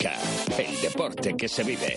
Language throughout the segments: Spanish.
El deporte que se vive.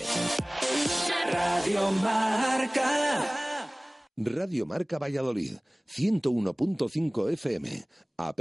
Radio Marca. Radio Marca Valladolid, 101.5 FM, app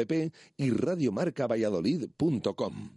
y radiomarcavalladolid.com.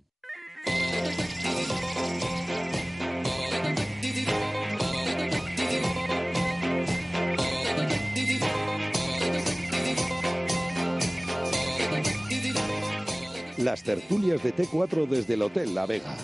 Las tertulias de T4 desde el Hotel La Vega.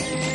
Thank you.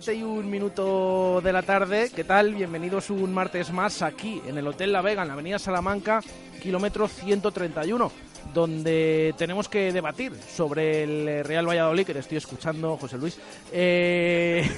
Siete y un minuto de la tarde. ¿Qué tal? Bienvenidos un martes más aquí en el Hotel La Vega, en la Avenida Salamanca, kilómetro 131, donde tenemos que debatir sobre el Real Valladolid, que te estoy escuchando, José Luis. Eh...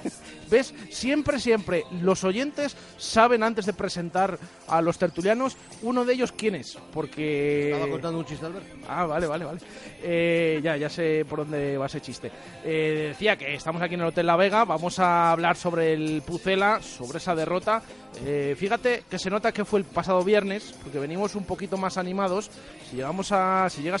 ¿Ves? Siempre, siempre los oyentes saben antes de presentar a los tertulianos uno de ellos quién es, porque... Estaba contando un chiste, Albert. Ah, vale, vale, vale. Eh, ya, ya sé por dónde va ese chiste. Eh, decía que estamos aquí en el Hotel La Vega, vamos a hablar sobre el Pucela, sobre esa derrota. Eh, fíjate que se nota que fue el pasado viernes, porque venimos un poquito más animados. Si llegamos a, si llega a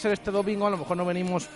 ser este domingo, a lo mejor no venimos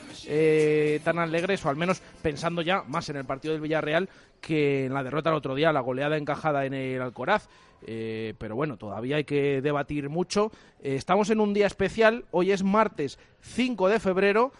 tan alegres, o al menos pensando ya más en el partido del Villarreal que en la derrota el otro día, la goleada encajada en el Alcoraz. Eh, pero bueno, todavía hay que debatir mucho. Eh, estamos en un día especial, hoy es martes 5 de febrero.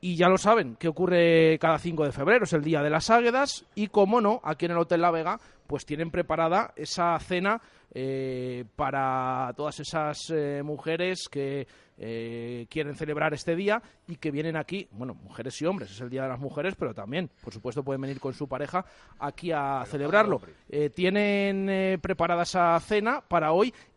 Y ya lo saben, que ocurre cada 5 de febrero, es el Día de las Águedas, y como no, aquí en el Hotel La Vega, pues tienen preparada esa cena eh, para todas esas eh, mujeres que eh, quieren celebrar este día y que vienen aquí, bueno, mujeres y hombres, es el Día de las Mujeres, pero también, por supuesto, pueden venir con su pareja aquí a celebrarlo. Eh, tienen eh, preparada esa cena para hoy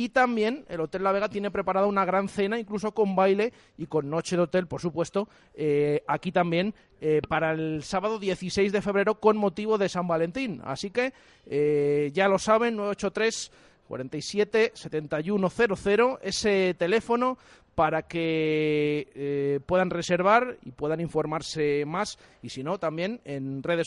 y también el Hotel La Vega tiene preparada una gran cena, incluso con baile y con noche de hotel, por supuesto, eh, aquí también eh, para el sábado 16 de febrero con motivo de San Valentín. Así que eh, ya lo saben, 983 47 7100, ese teléfono para que puedan reservar y puedan informarse más y si no también en redes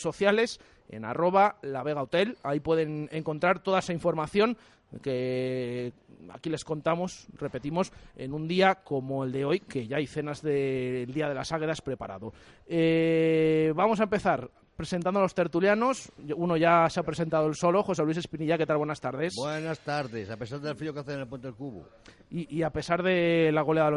sociales en arroba la Vega Hotel ahí pueden encontrar toda esa información que aquí les contamos, repetimos, en un día como el de hoy, que ya hay cenas del Día de las Águedas preparado. Eh, vamos a empezar presentando a los tertulianos. Uno ya se ha presentado el solo, José Luis Espinilla, ¿qué tal? Buenas tardes. Buenas tardes, a pesar del frío que hace en el Puente del Cubo. Y, y a pesar de la goleada del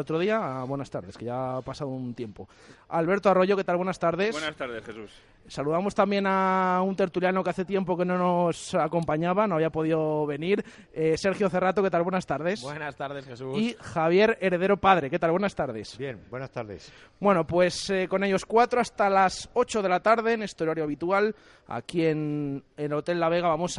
otro día, ah, buenas tardes, que ya ha pasado un tiempo. Alberto Arroyo, ¿qué tal? Buenas tardes. Buenas tardes, Jesús. Saludamos también a un tertuliano que hace tiempo que no nos acompañaba, no había podido venir. Eh, Sergio Cerrato, ¿qué tal? Buenas tardes. Buenas tardes, Jesús. Y Javier Heredero Padre, ¿qué tal? Buenas tardes. Bien, buenas tardes. Bueno, pues eh, con ellos cuatro hasta las 8 de la tarde en este horario habitual. Aquí en el Hotel La Vega vamos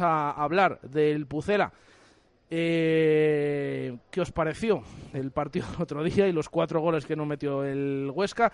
a hablar del Pucela. Eh, ¿Qué os pareció el partido del otro día y los cuatro goles que nos metió el Huesca?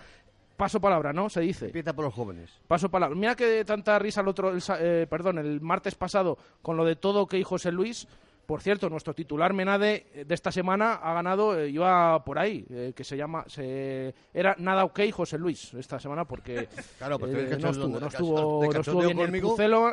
Paso palabra, ¿no? Se dice. Empieza por los jóvenes. Paso palabra. Mira que tanta risa el otro, el eh, perdón, el martes pasado con lo de todo que dijo José Luis. Por cierto, nuestro titular Menade eh, de esta semana ha ganado, eh, iba por ahí, eh, que se llama, se, era nada ok José Luis esta semana porque Claro, pues eh, no estuvo, no estuvo, no ni el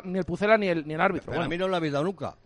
ni Pucela ni el, ni el árbitro. Pero a Bueno, mí no lo habéis dado nunca.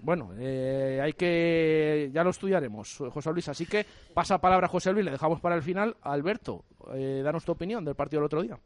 Bueno, eh, hay que. Ya lo estudiaremos, José Luis. Así que pasa palabra a José Luis, le dejamos para el final. Alberto, eh, danos tu opinión del partido del otro día.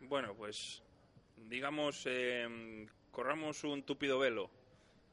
Bueno, pues digamos, eh, corramos un túpido velo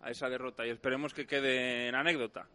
a esa derrota y esperemos que quede en anécdota.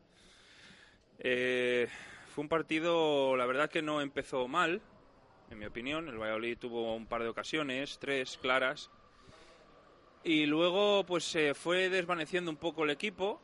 Eh, fue un partido, la verdad que no empezó mal, en mi opinión. El Valladolid tuvo un par de ocasiones, tres claras. Y luego pues se fue desvaneciendo un poco el equipo.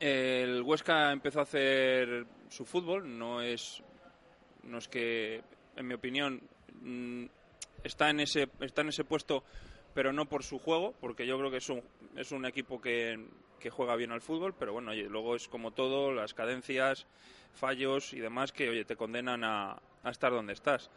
El Huesca empezó a hacer su fútbol, no es no es que en mi opinión mm, está en ese está en ese puesto pero no por su juego, porque yo creo que es un, es un equipo que, que juega bien al fútbol, pero bueno, oye, luego es como todo, las cadencias, fallos y demás que oye, te condenan a, a estar donde estás.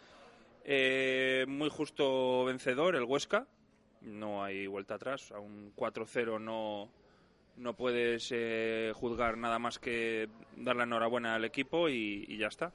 Eh, muy justo vencedor el Huesca, no hay vuelta atrás, a un 4-0 no, no puedes eh, juzgar nada más que dar la enhorabuena al equipo y, ya está.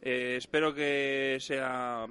Eh, espero que sea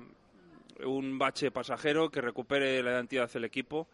un bache pasajero, que recupere la identidad del equipo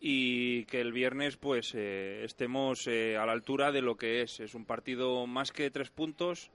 y que el viernes pues eh, estemos eh, a la altura de lo que es. Es un partido más que tres puntos,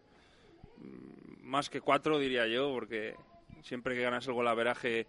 mm, más que cuatro diría yo, porque siempre que ganas el golaveraje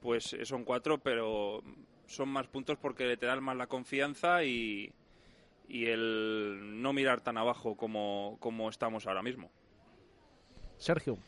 pues eh, son cuatro, pero son más puntos porque te dan más la confianza y, y el no mirar tan abajo como, como estamos ahora mismo. Sergio.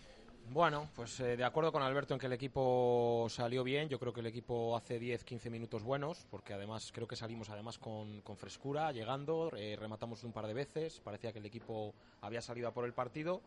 Bueno, pues eh, de acuerdo con Alberto en que el equipo salió bien. Yo creo que el equipo hace 10-15 minutos buenos, porque además creo que salimos además con, con frescura, llegando, eh, rematamos un par de veces. Parecía que el equipo había salido a por el partido.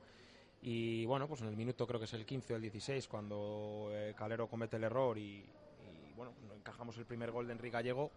Y bueno, pues en el minuto creo que es el 15 o el 16 cuando eh, Calero comete el error y, y, bueno, encajamos el primer gol de Enrique Gallego.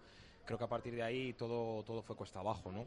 Creo que a partir de ahí todo, todo fue cuesta abajo, ¿no?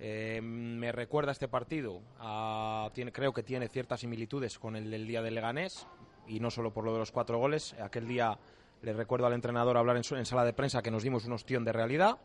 Eh, me recuerda este partido, a, tiene, creo que tiene ciertas similitudes con el del día del Leganés, y no solo por lo de los cuatro goles. Aquel día le recuerdo al entrenador hablar en, su, en sala de prensa que nos dimos un ostión de realidad.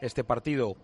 Este partido,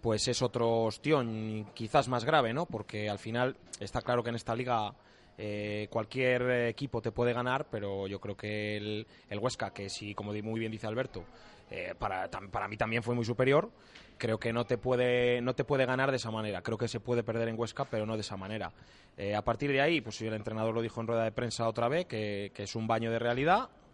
pues es otro ostión quizás más grave, ¿no? Porque al final está claro que en esta liga eh, cualquier equipo te puede ganar, pero yo creo que el, el Huesca, que sí, como muy bien dice Alberto, eh, para, para mí también fue muy superior. Creo que no te, puede, no te puede ganar de esa manera. Creo que se puede perder en Huesca, pero no de esa manera. Eh, a partir de ahí, pues el entrenador lo dijo en rueda de prensa otra vez, que, que es un baño de realidad.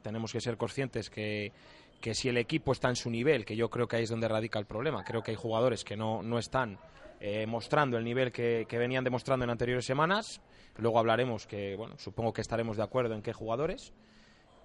Tenemos que ser conscientes que, que si el equipo está en su nivel, que yo creo que ahí es donde radica el problema, creo que hay jugadores que no, no están eh, mostrando el nivel que, que, venían demostrando en anteriores semanas. Luego hablaremos que, bueno, supongo que estaremos de acuerdo en qué jugadores.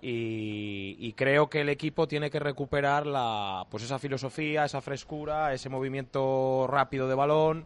Y, creo que el equipo tiene que recuperar la, pues esa filosofía, esa frescura, ese movimiento rápido de balón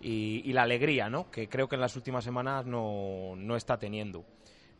y, y la alegría, ¿no? Que creo que en las últimas semanas no, no está teniendo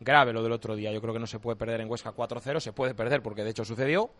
grave lo del otro día. Yo creo que no se puede perder en Huesca 4-0, se puede perder porque de hecho sucedió,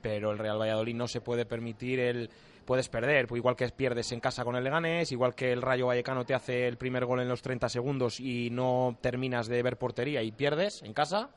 pero el Real Valladolid no se puede permitir el puedes perder, pues igual que pierdes en casa con el Leganés, igual que el Rayo Vallecano te hace el primer gol en los 30 segundos y no terminas de ver portería y pierdes en casa.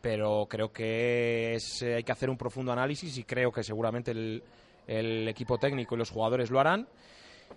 Pero creo que es, hay que hacer un profundo análisis y creo que seguramente el, el equipo técnico y los jugadores lo harán.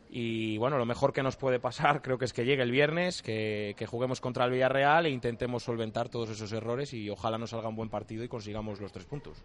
Y bueno, lo mejor que nos puede pasar creo que es que llegue el viernes, que, que, juguemos contra el Villarreal e intentemos solventar todos esos errores y ojalá nos salga un buen partido y consigamos los tres puntos.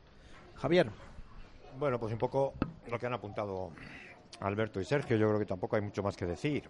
Javier. Bueno, pues un poco lo que han apuntado Alberto y Sergio, yo creo que tampoco hay mucho más que decir.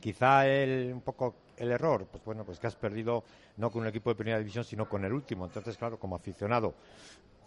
Quizá el, un poco el error, pues bueno, pues que has perdido no con un equipo de primera división, sino con el último. Entonces, claro, como aficionado,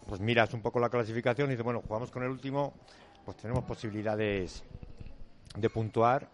pues miras un poco la clasificación y dices, bueno, jugamos con el último, pues tenemos posibilidades de puntuar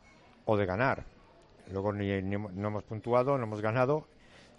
o de ganar. Luego ni, no hemos puntuado, no hemos ganado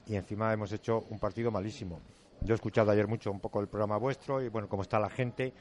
y encima hemos hecho un partido malísimo. Yo he escuchado ayer mucho un poco el programa vuestro y bueno, cómo está la gente.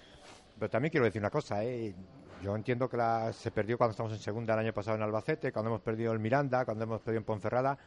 Pero también quiero decir una cosa, ¿eh? Yo entiendo que la, se perdió cuando estamos en segunda el año pasado en Albacete, cuando hemos perdido en Miranda, cuando hemos perdido en Ponferrada.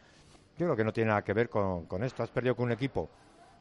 Yo creo que no tiene nada que ver con, con esto. Has perdido con un equipo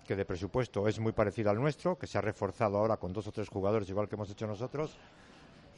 que de presupuesto es muy parecido al nuestro, que se ha reforzado ahora con dos o tres jugadores igual que hemos hecho nosotros.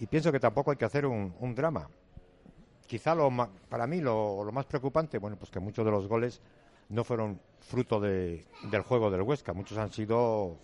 Y pienso que tampoco hay que hacer un, un drama. Quizá lo, para mí lo, lo más preocupante, bueno, pues que muchos de los goles no fueron fruto de, del juego del Huesca, muchos han sido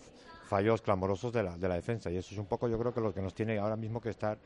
fallos clamorosos de la, de la defensa y eso es un poco yo creo que lo que nos tiene ahora mismo que estar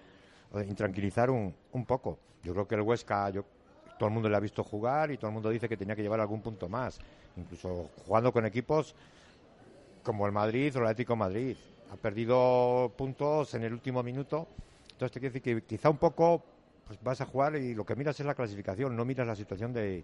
eh, intranquilizar un, un poco. Yo creo que el Huesca, yo, todo el mundo le ha visto jugar y todo el mundo dice que tenía que llevar algún punto más, incluso jugando con equipos como el Madrid o el Atlético Madrid. Ha perdido puntos en el último minuto, entonces te quiere decir que quizá un poco pues vas a jugar y lo que miras es la clasificación, no miras la situación de,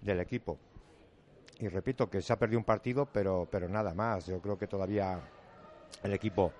del equipo y repito que se ha perdido un partido, pero, pero nada más. Yo creo que todavía el equipo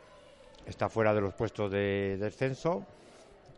está fuera de los puestos de descenso,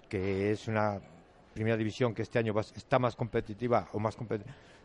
que es una primera división que este año está más competitiva o más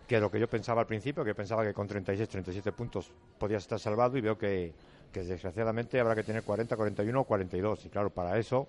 que lo que yo pensaba al principio, que pensaba que con 36, 37 puntos podías estar salvado y veo que desgraciadamente habrá que tener 40, 41 o 42. Y claro, para eso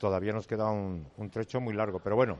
todavía nos queda un, trecho muy largo. Pero bueno,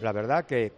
la verdad que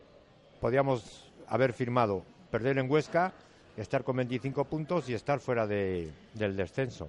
podíamos haber firmado perder en Huesca, estar con 25 puntos y estar fuera de- del descenso.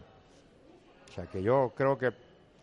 O sea que yo creo que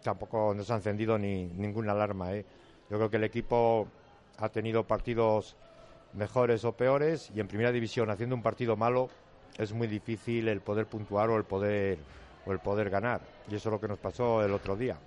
tampoco nos ha encendido ni ninguna alarma. ¿eh? Yo creo que el equipo ha tenido partidos mejores o peores y en primera división haciendo un partido malo es muy difícil el poder puntuar o el poder o el poder ganar y eso es lo que nos pasó el otro día.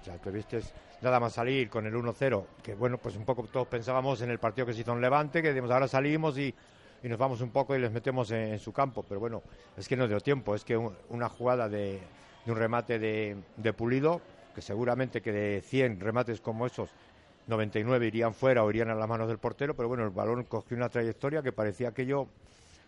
O sea, que viste nada más salir con el 1-0, que bueno, pues un poco todos pensábamos en el partido que se hizo en Levante, que decimos ahora salimos y, y nos vamos un poco y les metemos en, su campo, pero bueno, es que no dio tiempo, es que un- una jugada de, un remate de, Pulido, que seguramente que de 100 remates como esos, 99 irían fuera o irían a las manos del portero, pero bueno, el balón cogió una trayectoria que parecía aquello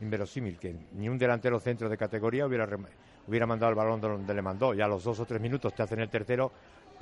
inverosímil, que ni un delantero centro de categoría hubiera, hubiera mandado el balón de donde le mandó. Ya a los dos o tres minutos te hacen el tercero,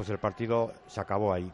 pues el partido se acabó ahí.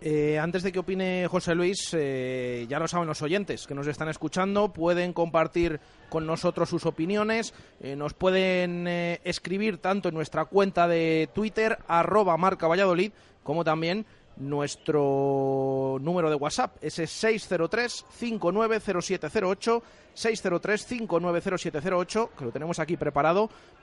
Eh, antes de que opine José Luis, eh, ya lo saben los oyentes que nos están escuchando, pueden compartir con nosotros sus opiniones, eh, nos pueden escribir tanto en nuestra cuenta de Twitter, arroba marca Valladolid, como también nuestro número de WhatsApp, ese 603-590708, 603-590708, que lo tenemos aquí preparado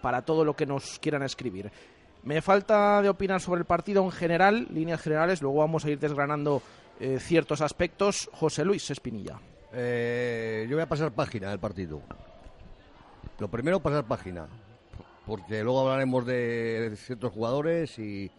para todo lo que nos quieran escribir. Me falta de opinar sobre el partido en general, líneas generales, luego vamos a ir desgranando eh, ciertos aspectos. José Luis Espinilla. Eh, yo voy a pasar página del partido. Lo primero, pasar página. Porque luego hablaremos de ciertos jugadores y,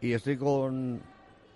y estoy con,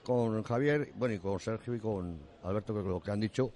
con Javier, bueno, y con Sergio y con Alberto, que lo que han dicho.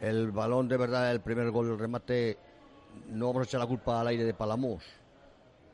El balón, de verdad, el primer gol, el remate, no vamos a echar la culpa al aire de Palamos.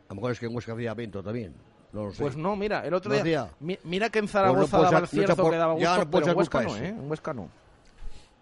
A lo mejor es que en Huesca hacía viento también. No lo sé. Pues no, mira, el otro No día. mi- mira que en Pues no Zaragoza daba el por- que daba ya gusto, no puede pero en Huesca no, ¿eh? En Huesca no.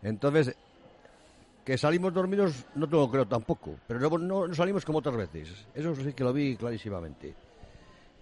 Entonces, que salimos dormidos no te lo creo tampoco, pero no, no- salimos como otras veces. Eso sí que lo vi clarísimamente.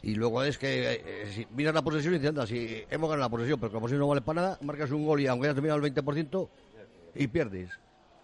Y luego es que eh, eh, si miras la posesión y dices, anda, si hemos ganado la posesión, pero la posesión no vale para nada, marcas un gol y aunque hayas terminado el 20% y pierdes.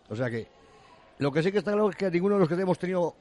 O sea que lo que sí que está claro es que ninguno de los que hemos tenido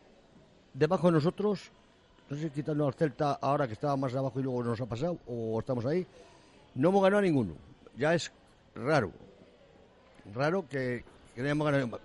debajo de nosotros, no sé, quitando al Celta ahora que estaba más abajo y luego nos ha pasado, o estamos ahí, no hemos ganado a ninguno. Ya es raro raro que, que no hayamos ganado.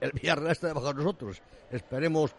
El Villarreal está debajo de nosotros. Esperemos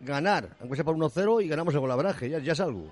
ganar, aunque sea por 1-0, y ganamos el golaveraje, ya, ya es algo.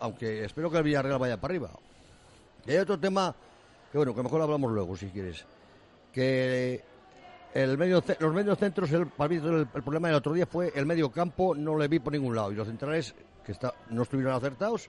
Aunque espero que el Villarreal vaya para arriba. Y hay otro tema, que bueno, que mejor hablamos luego, si quieres. Que el medio, los medios centros, el, para mí el, el problema del otro día fue el medio campo, no le vi por ningún lado. Y los centrales, que está, no estuvieron acertados.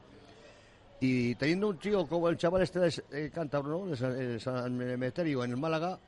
Y teniendo un tío como el chaval este de eh, Cántabro, ¿no? de San, eh, San Emeterio en el Málaga,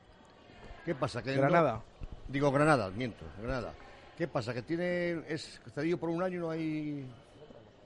¿qué pasa? Que no- Granada. digo Granada, miento, Granada. ¿Qué pasa? Que tiene es cedido por un año y no hay...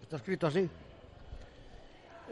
Está escrito así.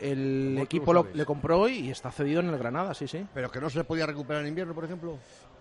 El ¿Cómo tú equipo lo le compró hoy y está cedido en el Granada, sí, sí. Pero que no se podía recuperar en invierno, por ejemplo.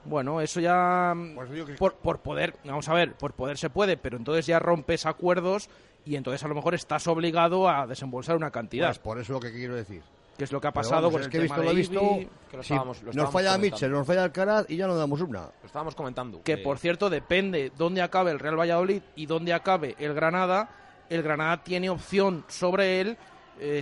Bueno, eso ya Pues digo que- por, por poder, vamos a ver, por poder se puede, pero entonces ya rompes acuerdos y entonces a lo mejor estás obligado a desembolsar una cantidad, Pues por eso lo que quiero decir. que es lo que ha pasado vamos, con es el que he tema visto, de lo he visto. Que lo Sí, estábamos- lo nos falla comentando. Mitchell, nos falla Alcaraz y ya no damos una. Lo estábamos comentando. que Eh, por cierto depende dónde acabe el Real Valladolid y dónde acabe el Granada. El Granada tiene opción sobre él eh,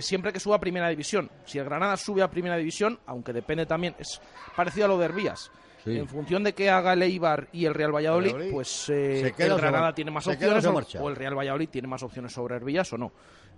siempre que suba a Primera División. Si el Granada sube a Primera División, aunque depende también, es parecido a lo de Herbías. Sí. En función de que haga el Eibar y el Real Valladolid, Valladolid, pues eh, ¿se queda el Granada tiene más opciones o, el Real Valladolid tiene más opciones sobre Herbías o no.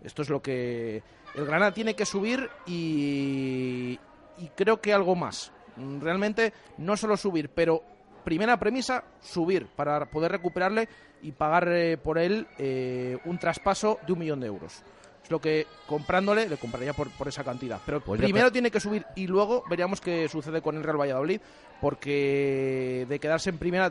Esto es lo que el Granada tiene que subir y, y creo que algo más. Realmente no solo subir, pero primera premisa, subir para poder recuperarle y pagar eh, por él eh, un traspaso de un millón de euros. Es lo que comprándole le compraría por, por esa cantidad. Pero Pues primero tiene que subir y luego veríamos qué sucede con el Real Valladolid, porque de quedarse en primera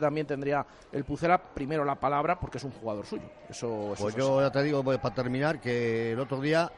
también tendría el Pucela primero la palabra porque es un jugador suyo. Eso, eso Pues es así. yo ya te digo, pues, para terminar, que el otro día,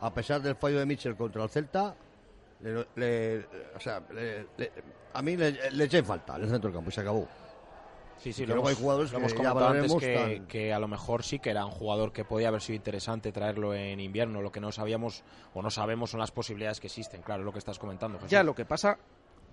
a pesar del fallo de Mitchell contra el Celta, le- le- o sea, le- a mí le, eché falta en el centro del campo y se acabó. Sí, sí, luego hemos, hay jugadores lo que hemos comentado antes que, tan- que a lo mejor sí que era un jugador que podía haber sido interesante traerlo en invierno. Lo que no sabíamos o no sabemos son las posibilidades que existen. Claro, es lo que estás comentando. Jesús. Ya, lo que pasa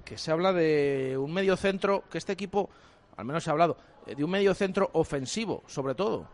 que se habla de un medio centro, que este equipo, al menos se ha hablado, eh, de un medio centro ofensivo, sobre todo.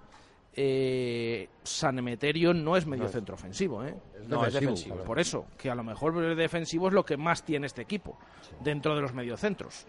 eh, San Emeterio no es medio No es. centro ofensivo, ¿eh? No, es defensivo, defensivo. Por eso, que a lo mejor el defensivo es lo que más tiene este equipo dentro de los mediocentros.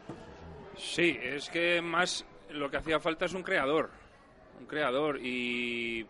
Sí, es que más lo que hacía falta es un creador. Un creador. Y.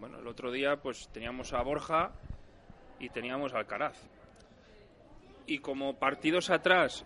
Bueno, el otro día pues teníamos a Borja y teníamos a Alcaraz. Y como partidos atrás,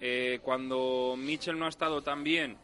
eh, cuando Mitchell no ha estado tan bien,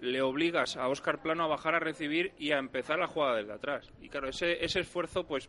le obligas a Óscar Plano a bajar a recibir y a empezar la jugada desde atrás. Y claro, ese, ese esfuerzo, pues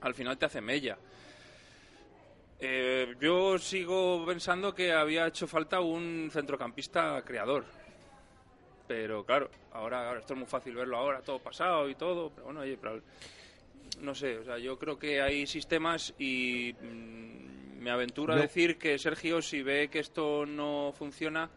al final te hace mella. Eh, yo sigo pensando que había hecho falta un centrocampista creador. Pero claro, ahora, ahora esto es muy fácil verlo ahora, todo pasado y todo. Pero bueno, oye, pero no sé, o sea, yo creo que hay sistemas y mm, me aventuro a decir que Sergio, si ve que esto no funciona,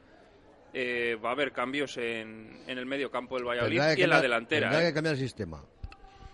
eh, va a haber cambios en, en el medio campo del Valladolid y en la delantera. Tendrá ¿eh? que cambiar el sistema.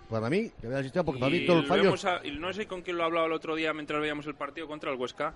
Para mí, cambiar el sistema porque para mí todos los lo fallos... a- y no sé con quién lo hablaba el otro día mientras veíamos el partido contra el Huesca.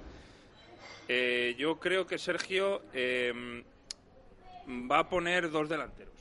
Eh, yo creo que Sergio eh, va a poner dos delanteros.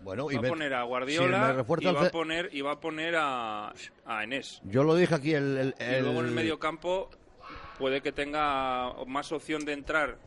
Bueno, y Va a me- poner a Guardiola y el va a poner y va a poner a, a Enes. Yo lo dije aquí, el... el- Y luego en el el- medio campo puede que tenga más opción de entrar,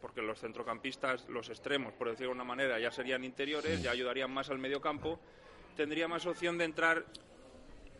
porque los centrocampistas, los extremos, por decirlo de una manera, ya serían interiores, ya ayudarían más al medio campo. Tendría más opción de entrar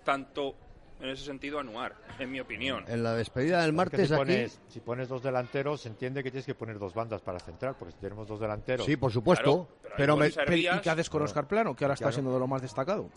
tanto en ese sentido Anuar, en mi opinión. En la despedida del Es que martes si, aquí... pones, si pones dos delanteros, se entiende que tienes que poner dos bandas para centrar, porque si tenemos dos delanteros. Sí, por supuesto. Claro, pero me... ¿Y qué haces con Oscar Plano, que ahora está siendo de lo más destacado?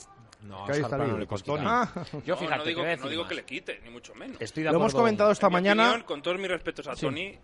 No, Plano no le con Tony. Ah, Yo No, fíjate, no digo, no digo que le quite, ni mucho menos. Estoy de lo hemos comentado esta En mi mañana, opinión, con todos mis respetos a Tony,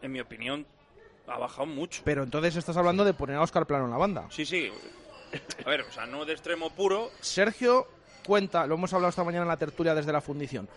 en mi opinión, ha bajado mucho. pero entonces estás hablando de poner a Oscar Plano en la banda. Sí, sí. A ver, o sea, no de extremo puro, Sergio cuenta, lo hemos hablado esta mañana en la tertulia desde la fundición.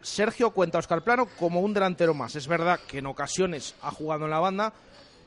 Sergio cuenta a Oscar Plano como un delantero más. Es verdad que en ocasiones ha jugado en la banda,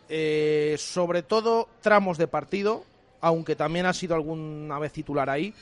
eh, sobre todo tramos de partido, aunque también ha sido alguna vez titular ahí,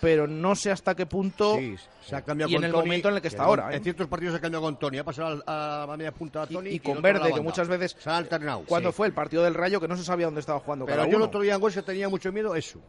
pero no sé hasta qué punto. Sí, se ha cambiado y con en el Tony, momento en el que está ahora, ¿eh? En ciertos partidos se ha cambiado con Tony. Ha pasado al- a, la media punta a Y- Tony. y con a Verde, que muchas veces- Se ha alternado. Cuando sí. fue el partido del Rayo, que no se sabía dónde estaba jugando Pero cada yo el uno. otro día en Huesca tenía mucho miedo eso.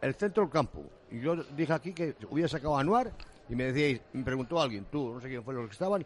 El centro del campo. Y yo dije aquí que hubiera sacado a Anuar y me decíais, me preguntó alguien, tú, no sé quién fue los que estaban,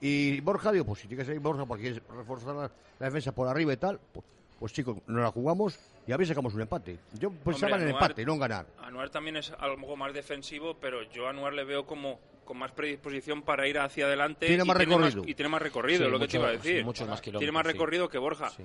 y Borja, digo, pues si tiene que ser Borja porque reforzar la, la defensa por arriba y tal, pues, pues chicos, nos la jugamos y a ver si sacamos un empate. Yo pensaba en el Anuar- empate, no en ganar. Anuar también es algo más defensivo, pero yo a Anuar le veo como con más predisposición para ir hacia adelante. Tiene y más recorrido. y tiene más recorrido, Sí, es lo que mucho- te iba a sí, decir. muchos más tiene kilómetros, más sí. recorrido que Borja. Sí.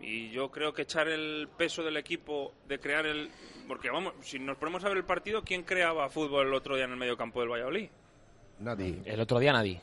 Y yo creo que echar el peso del equipo de crear el. Porque vamos, si nos ponemos a ver el partido, ¿quién creaba fútbol el otro día en el medio campo del Valladolid? Nadie. El otro día nadie.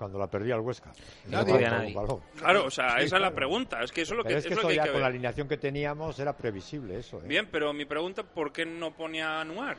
Cuando la perdía el Huesca. Nadie. No Nadie. un. Claro, o sea, Sí, esa es la claro. pregunta. Es que eso es lo que, es que es lo esto que hay ya que con la ver. alineación que teníamos era previsible eso. ¿eh? Bien, pero mi pregunta, ¿por qué no pone a Anuar?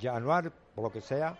Ya Anuar, por lo que sea,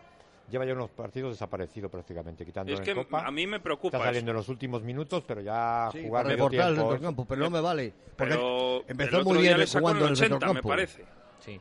lleva ya unos partidos desaparecido prácticamente, quitando Es que en Copa. a mí me preocupa. Está saliendo eso. en los últimos minutos, pero ya Sí, jugar medio reforzar el tiempo, centrocampo, pero no me vale. Porque Pero empezó el otro muy día bien le sacó jugando en el el 80, me centrocampo. parece. Sí.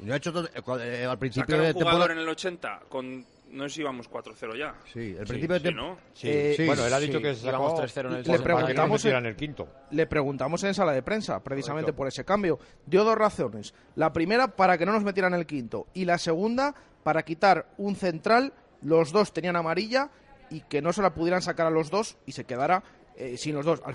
Y no ha hecho todo- eh, eh, al principio Sacar a de un jugador temporada. en el 80 con... No sé si íbamos 4-0 ya. Sí, el Sí, principio de Sí, temporada. ¿no? Sí, Eh, sí. bueno, él ha sí, dicho que sacó 3-0 en el Le segundo para que no preguntamos metieran el quinto. Le preguntamos en sala de prensa, precisamente Correcto. por ese cambio. Dio dos razones. La primera, para que no nos metieran el quinto. Y la segunda, para quitar un central. Los dos tenían amarilla y que no se la pudieran sacar a los dos y se quedara eh, sin los dos. Al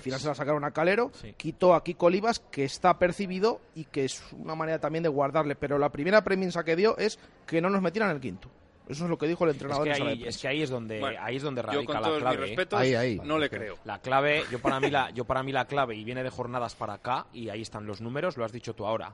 final se la sacaron a Calero. Sí. Quitó a Kiko Olivas, que está percibido y que es una manera también de guardarle. Pero la primera premisa que dio es que no nos metieran el quinto. Eso es lo que dijo el Es entrenador que, en sala de ahí, es que ahí es donde, Bueno, ahí es donde Yo radica con la todos mis clave. ¿eh? respetos Ahí, ahí. no le creo. La clave, yo para mí la, yo para mí la clave y viene de jornadas para acá y ahí están los números, lo has dicho tú ahora.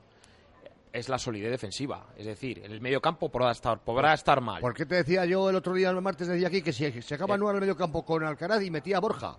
Es la solidez defensiva, es decir, el medio campo podrá estar, podrá estar mal. ¿Por qué te decía yo el otro día, el martes, decía aquí que si se acaba Eh. Anuar el medio campo con Alcaraz y metía a Borja?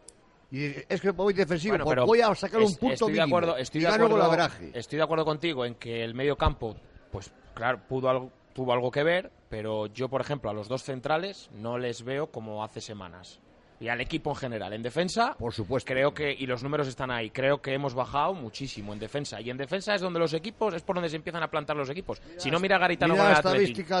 Y es que voy defensivo, Bueno, pues pero voy a sacar un es- punto estoy de acuerdo, estoy de acuerdo, estoy de acuerdo contigo en que el medio campo, pues claro, pudo algo, tuvo algo que ver, pero yo, por ejemplo, a los dos centrales no les veo como hace semanas. Y al equipo en general, en defensa, Por supuesto. creo que, y los números están ahí, creo que hemos bajado muchísimo en defensa. Y en defensa es donde los equipos, es por donde se empiezan a plantar los equipos. Si no, mira Garitano mira con la estadística.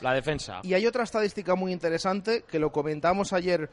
La defensa. Y hay otra estadística muy interesante que lo comentamos ayer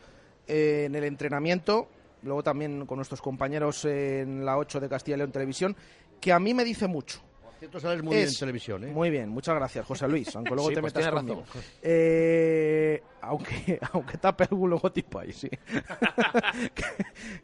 eh, en el entrenamiento luego también con nuestros compañeros en la 8 de Castilla y León Televisión, que a mí me dice mucho. Cierto, sales muy bien en televisión, ¿eh? Muy bien, muchas gracias, José Luis, aunque luego Sí, te pues metas conmigo. razón. Eh, aunque, aunque tape algún logotipo ahí, sí. que,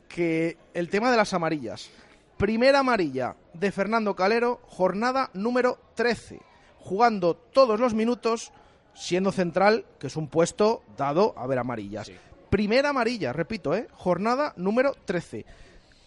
que el tema de las amarillas. Primera amarilla de Fernando Calero, jornada número 13. Jugando todos los minutos, siendo central, que es un puesto dado a ver amarillas. Primera amarilla, repito, ¿eh? jornada número 13.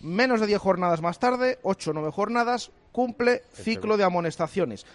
Menos de 10 jornadas más tarde, 8 o 9 jornadas, cumple ciclo de amonestaciones.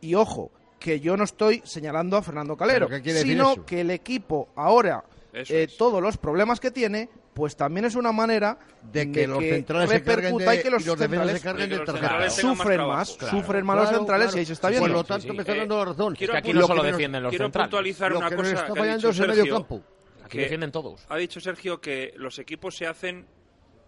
Y ojo, que yo no estoy señalando a Fernando Calero, ¿Pero qué quiere decir sino que el equipo ahora, eh, es. todos los problemas que tiene, pues también es una manera De que los centrales se carguen repercuta de, y que los, y los defensas se centrales carguen de de los tarjeta. centrales sufren trabajo. más, Claro. sufren más los Claro, centrales claro. y ahí se está viendo. Por lo Sí, tanto, sí. me está Eh, dando la razón. quiero que aquí no solo que defienden los quiero centrales. puntualizar Lo una que nos cosa está que ha fallando dicho es el medio Sergio, campo. Aquí que defienden todos. Ha dicho Sergio que los equipos se hacen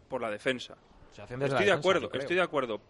por la defensa. Se hacen desde Estoy la de defensa, acuerdo, yo creo. estoy de acuerdo.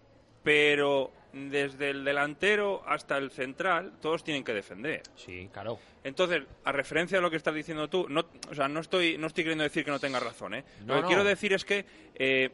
Pero desde el delantero hasta el central, todos tienen que defender. Sí, claro. Entonces, a referencia de lo que estás diciendo tú, no, o sea, no estoy, no estoy queriendo decir que no tengas razón, ¿eh? No, lo que no. quiero decir es que eh,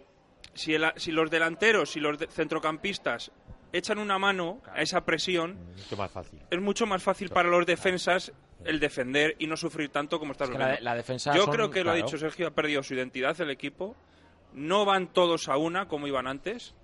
si, el- si los delanteros, si los de- centrocampistas echan una mano a esa presión, Mucho más fácil. es mucho más fácil para los defensas el defender y no sufrir tanto como estás Es que la, defensa Yo son- creo que lo ha dicho Sergio, ha perdido su identidad el equipo. No van todos a una como iban antes.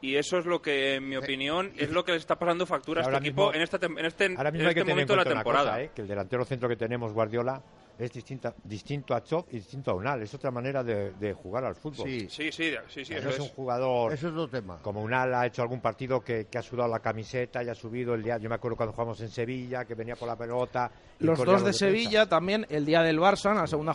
Y eso es lo que, en mi opinión, es lo que le está pasando factura a este equipo en, esta en este, Ahora en mismo hay que este tener en momento de la temporada. cosa, ¿eh? que el delantero centro que tenemos, Guardiola, es distinta, distinto a Chop y distinto a Unal. Es otra manera de, de jugar al fútbol. Sí, Sí, sí, sí, eso es un jugador eso es otro tema. como Unal ha hecho algún partido que, que ha sudado la camiseta y ha subido el día. Yo me acuerdo cuando jugamos en Sevilla, que venía por la pelota. Los dos de. Sevilla también, el día del Barça, en la segunda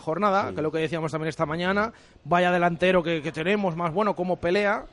jornada, Sí. que es lo que decíamos también esta mañana, vaya delantero que, que tenemos, más bueno como pelea.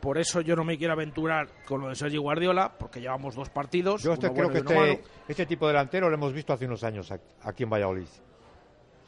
Por eso yo no me quiero aventurar con lo de Sergio Guardiola, porque llevamos dos partidos. Yo este, creo bueno que este, malo. este tipo de delantero lo hemos visto hace unos años aquí en Valladolid.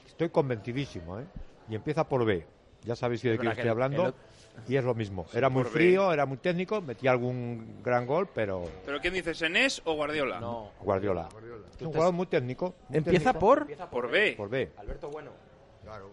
Estoy convencidísimo, ¿eh? Y empieza por B. Ya sabéis de qué estoy hablando. el- Y es lo mismo. Era muy por B. frío, era muy técnico, metía algún gran gol, pero ¿Pero quién dice, Senés o Guardiola? No, Guardiola. Es un jugador muy técnico. muy Empieza técnico. por... empieza Por B. Por B. Alberto Bueno.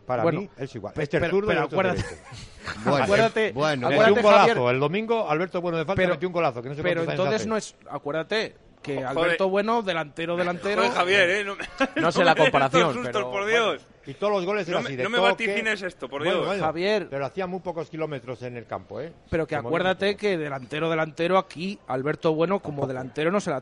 Para Bueno, mí es igual. Este es pero- zurdo y pero es acuérdate-. Bueno, Acuérdate- bueno, Metió acuérdate, un golazo. Javier- El domingo, Alberto Bueno de falta, Pero- metió un golazo. Que no sé Pero entonces hace. no es... Acuérdate que Joder. Alberto Bueno, delantero, delantero... Joder, Javier, ¿eh? No, me- No sé la comparación, sustos, pero por bueno. Dios. Y todos los goles No eran me- así de no me vaticines esto, por Bueno, Dios. bueno, Javier. Pero hacía muy pocos kilómetros en el campo, ¿eh? Pero que Como acuérdate que delantero, delantero aquí, Alberto Bueno como delantero no se le ha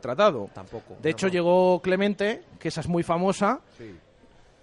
tratado. Tampoco. De hecho, No, no. llegó Clemente, que esa es muy famosa,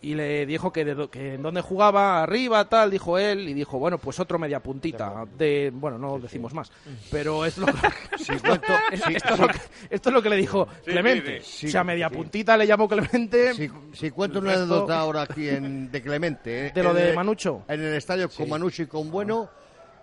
y le dijo que, de do- que en dónde jugaba, arriba, tal, dijo él, y dijo, bueno, pues otro media puntita. De, bueno, no decimos más, pero es lo que, Si cuento- si- esto, es lo que, esto es lo que le dijo Sí, Clemente. sí, sí. o sea, media Sí. puntita le llamó Clemente. Si, cuento una anécdota ahora aquí en, de Clemente. ¿eh? De lo de el- Manucho. En el estadio con Manucho y con Bueno,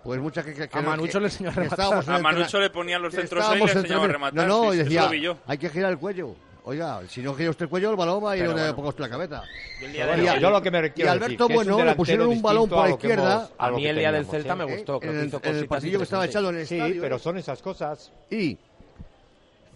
pues mucha que. que- que- A Manucho que- le enseñó a rematar. A Manucho le ponían los centros ahí y le enseñaba a rematar. No, no, sí, y eso decía, lo vi yo. hay que girar el cuello. Oiga, si no gira usted el cuello, el balón va a ir donde bueno. ponga usted la cabeza. Bueno, Y a- yo lo que me y quiero decir, Alberto Bueno le pusieron un balón por a la izquierda. A mí el día del Celta ¿eh? me gustó. Creo en que el, en el partido que estaba echado en el Sí, estadio. pero son esas cosas. Y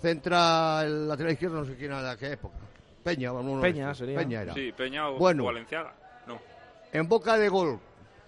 centra el lateral izquierdo, no sé quién era de qué época. Peña, de Peña estos. sería. Peña era. Sí, Peña o Bueno. Valenciaga. No. En boca de gol,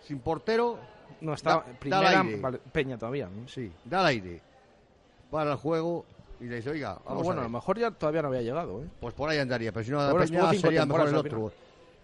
sin portero, No está Da- primera aire. Peña todavía. ¿no? sí, da al aire. Para el juego y le dice, oiga, Ah, vamos bueno, a a lo mejor ya todavía no había llegado. ¿eh? Pues por ahí andaría, pero si no Ahora Peña sería mejor el otro.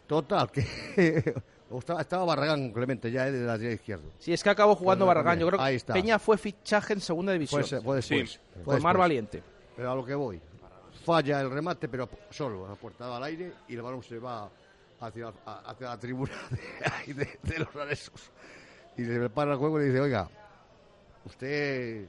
Total, que estaba, Barragán Clemente ya eh, de lateral izquierdo. Sí, es que acabó jugando Pues, Barragán. Yo creo ahí que está. Peña fue fichaje en segunda división. Fue después. Sí, Mar después. Valiente. Pero a lo que voy. Falla el remate, pero solo, la puerta al aire y el balón se va hacia, hacia la tribuna de, de- de los aresos. Y le para el juego y le dice, oiga, usted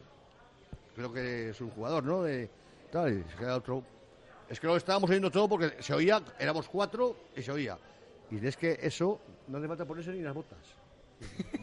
creo que es un jugador, ¿no? Tal. Es que lo estábamos oyendo todo porque se oía, éramos cuatro y se oía. Y es que eso no le falta ponerse ni las botas.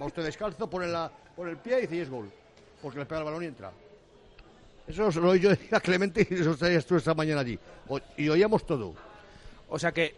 Va usted descalzo, pone, la, pone el pie y dice, y es gol. Porque le pega el balón y entra. Eso lo oí yo a Clemente y eso estarías tú esta mañana allí. Y oíamos todo. O sea que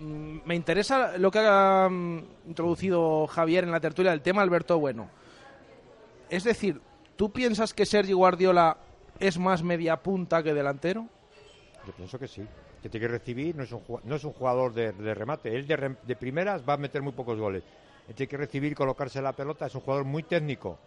mm, me interesa lo que ha mm, introducido Javier en la tertulia del tema Alberto Bueno. Es decir, ¿tú piensas que Sergi Guardiola es más media punta que delantero? Yo pienso que sí. Que tiene que recibir, no es un, no es un jugador de, de remate. Él de, rem- de primeras va a meter muy pocos goles. tiene que recibir y colocarse la pelota. Es un jugador muy técnico,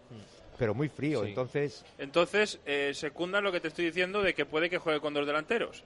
pero muy frío. Sí. Entonces, Entonces, eh, secunda lo que te estoy diciendo de que puede que juegue con dos delanteros.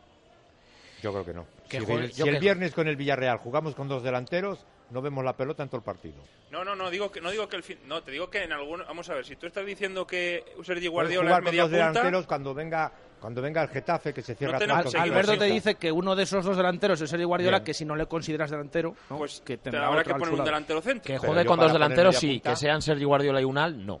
yo creo que no. Si juegue- el, yo si el viernes con el Villarreal jugamos con dos delanteros, no vemos la pelota en todo el partido. No, no, no digo que no digo que el fin, no, te digo que en algún vamos a ver, si tú estás diciendo que Sergi Guardiola jugar es con media dos punta, delanteros cuando venga cuando venga el Getafe que se cierra que con seguir Alberto te dice que uno de esos dos delanteros es Sergio Guardiola, Bien. que si no le consideras delantero, ¿no? pues que te tendrá habrá otro que poner un delantero centro. Que juegue con dos delanteros, sí. punta- Que sean Sergi Guardiola y Unal, no.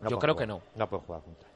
No yo creo que jugar. no. No pueden jugar juntos.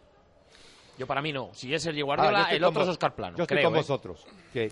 Yo para mí no. Si es Sergi Ah, Guardiola, estoy el con otro es Oscar Plano. Yo estoy creo, con ¿eh? vosotros. Que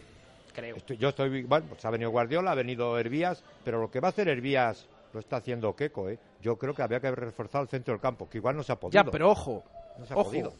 Creo. estoy- yo estoy, bueno, pues ha venido Guardiola, ha venido Hervías, pero lo que va a hacer Hervías lo está haciendo Keco, ¿eh? Yo creo que había que reforzar el centro del campo, que igual no se ha podido. Ya, pero ojo, No se ha ojo. podido.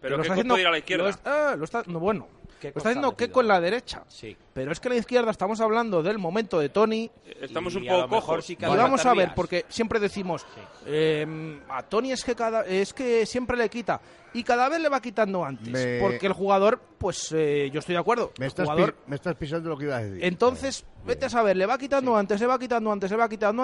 Pero lo que está puede haciendo ir a la izquierda. Lo está, lo está- no, bueno, Keco lo está haciendo. Keco en la derecha. Sí. Pero es que en la izquierda estamos hablando del momento de Tony. Estamos Y un a lo poco mejor cojos. sí que Y hace vamos a ver, porque siempre decimos, eh, a Tony es que cada, es que siempre le quita y cada vez le va quitando antes, Me- porque el jugador, pues eh, yo estoy de acuerdo, Me estás, jugador, me estás pisando lo que iba a decir. entonces vete a saber, le va quitando antes, le va quitando antes, le va quitando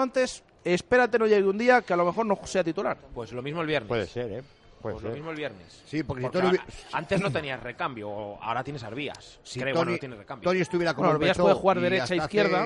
antes, espérate no llegue un día que a lo mejor no sea titular. Pues lo mismo el viernes. Puede ser, ¿eh? Puede Pues lo mismo el viernes. Sí, porque, si Tony, antes no tenías recambio, ahora tienes Arbías. si Creo, Tony, bueno, no tienes recambio. Tony estuviera como Bueno, Arbías puede jugar y derecha, hasta izquierda.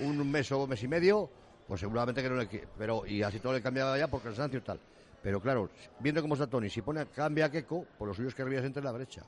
un mes o mes y medio, pues seguramente que no le pero y así todo le cambiaba ya por cansancio y tal. Pero claro, viendo cómo está Tony, si pone cambia a Keco, por lo suyo es que Arbías entre en la brecha.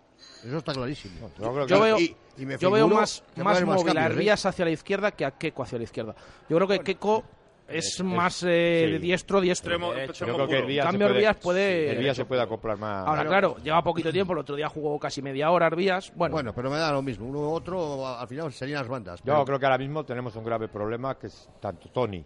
Eso está clarísimo. Yo veo, y- y me yo veo más, más más móvil a ¿eh? Hervías hacia la izquierda que a Keco hacia la izquierda. Yo creo que Keco es más eh, sí. de diestro, diestro. Extremo- extremo Yo creo que Cambio puede, Hervías puede- Hervías se puede acoplar más. Ahora, claro, lleva poquito tiempo, el otro día jugó casi media hora Arbías. Bueno, Bueno, pero me da lo mismo. Uno u otro, al final serían las bandas. Yo creo que ahora mismo tenemos un grave problema que es tanto Tony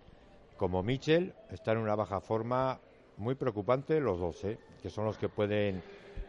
como Mitchell están en una baja forma muy preocupante los dos, ¿eh? que son los que pueden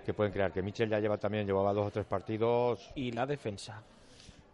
que pueden crear. Que Mitchell ya lleva también llevaba dos o tres partidos. Y la defensa.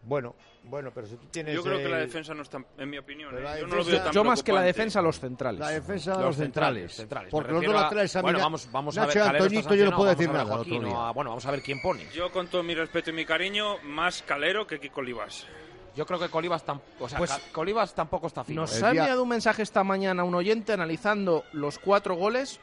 Bueno, bueno, pero si tú tienes Yo creo que la el- defensa no está, en mi opinión, ¿eh? yo no lo defensa- veo tan yo más que la defensa, los centrales. La defensa de Los los centrales. centrales. Porque los dos a- laterales a Bueno, mí- vamos, vamos a Nacho ver. Calero está Antoñito, yo no puedo decir a ver nada el Joaquín, a- Bueno, vamos a ver quién pone. Yo con todo mi respeto y mi cariño, más calero que Kiko Olivas. Yo creo que Colibas, tam- o sea, Pues- Colibas tampoco está fino. Nos El ha día- enviado un mensaje esta mañana un oyente analizando los cuatro goles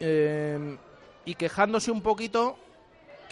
eh, y quejándose un poquito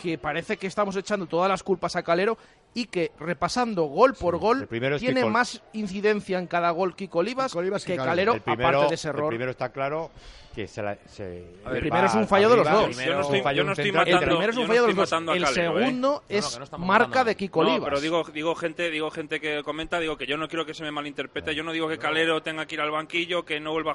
que parece que estamos echando todas las culpas a Calero y que repasando gol por gol el tiene Kiko- más incidencia en cada gol Kiko Olivas, Kiko Olivas que Calero. Calero, el primero, aparte de ese el error. primero está claro que se la, se ver, el primero es un fallo de los dos. el Yo no estoy- un fallo yo no un estoy central, El matando- primero es un no fallo de los dos. El ¿eh? segundo No, no, es no marca matando. de Kiko No, Olivas. pero digo, digo gente, digo gente que comenta, digo que yo no quiero que se me malinterprete, yo no digo que Calero tenga que ir al banquillo, que no vuelva a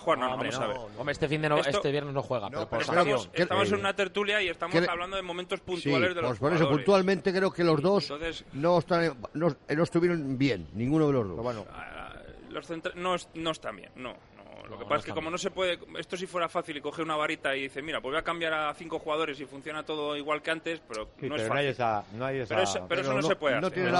jugar, no, no, hombre, vamos a ver. no. Hombre, este fin de no, Esto- este viernes no juega, No, pero por pero. Estamos, estamos que- en una tertulia y estamos hablando de momentos Sí, puntuales de los pues por eso puntualmente creo que los dos Entonces- no, están, no, no estuvieron bien, ninguno de los dos. Pero bueno, Ah, Los no, es- no están bien, no. no. Lo que No, pasa no es que como bien. no se puede, esto si fuera fácil y coge una varita y dice, mira, pues voy a cambiar a cinco jugadores y funciona todo igual que antes, pero sí, no es pero no hay fácil. esa, no hay esa, Pero, eso, pero eso no, no- se puede no hacer. tiene la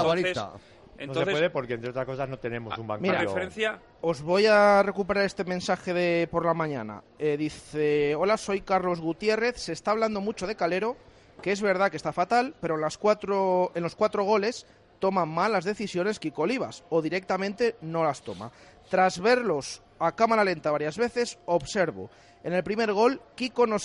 Entonces- varita. no Entonces, se puede porque entre otras cosas no tenemos un a banquillo. diferencia, Os voy a recuperar este mensaje de por la mañana. Eh, dice, hola, soy Carlos Gutiérrez. Se está hablando mucho de Calero, que es verdad que está fatal, pero en, las cuatro, en los cuatro goles toma malas decisiones Kiko Olivas, o directamente no las toma. Tras verlos a cámara lenta varias veces, observo. En el primer gol, Kiko nos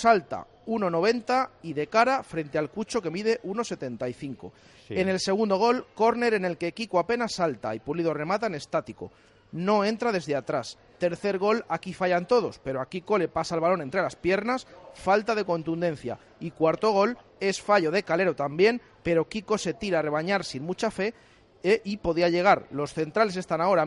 salta 1,90 y de cara frente al Cucho que mide 1,75. Sí. En el segundo gol, córner en el que Kiko apenas salta y Pulido remata en estático. No entra desde atrás. Tercer gol, aquí fallan todos, pero a Kiko le pasa el balón entre las piernas, falta de contundencia. Y cuarto gol, es fallo de Calero también, pero Kiko se tira a rebañar sin mucha fe eh, y podía llegar. Los centrales están ahora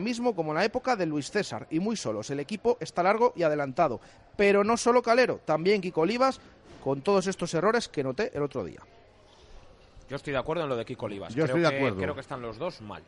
mismo como en la época de Luis César y muy solos. El equipo está largo y adelantado. Pero no solo Calero, también Kiko Olivas, con todos estos errores que noté el otro día. Yo estoy de acuerdo en lo de Kiko Olivas. Yo creo estoy de que, acuerdo. Creo que están los dos mal.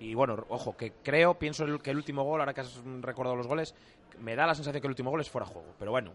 Y bueno, ojo, que creo, pienso el- que el último gol, ahora que has recordado los goles, me da la sensación que el último gol es fuera de juego. Pero bueno,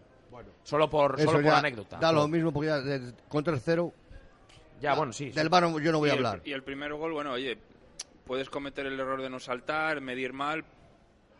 solo por, solo por anécdota. Da lo mismo porque ya de- con 3-0 Ya, bueno, sí. del VAR yo no voy a el- hablar. y el primer gol, bueno, oye, puedes cometer el error de no saltar, medir mal,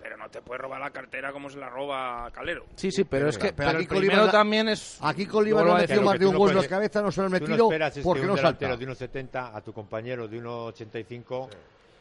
pero no te puedes robar la cartera como se la roba Calero. Sí, sí, pero es que pero pero aquí el Olivas- también es... Aquí Vuelvo no metido lo más de un no gol en la cabeza, no se lo han no metido es porque que no salta. de 1,70 a tu compañero de 1,85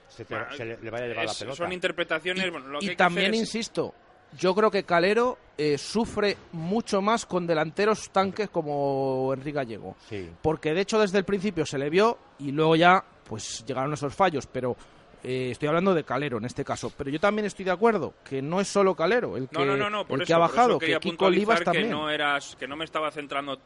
se, te- Bueno, se le, le vaya a llevar la pelota. son interpretaciones. bueno, lo que y hay que también hacer es- insisto, yo creo que Calero eh, sufre mucho más con delanteros tanques como Enrique Gallego. Sí. Porque de hecho desde el principio se le vio y luego ya pues llegaron esos fallos, pero eh, estoy hablando de Calero en este caso. Pero yo también estoy de acuerdo que no es solo Calero el que, No, no, no, por el eso, que ha por eso bajado, que Kiko Olivas que también. no, eras, que no me estaba centrando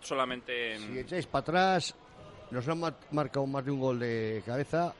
solamente en... Si echáis para atrás, nos han ma- marcado más de un gol de cabeza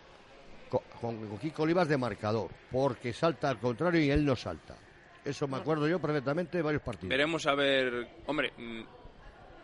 con, con Kiko Olivas de marcador, porque salta al contrario y él no salta. Eso me acuerdo yo perfectamente de varios partidos. Veremos a ver... Hombre, mm,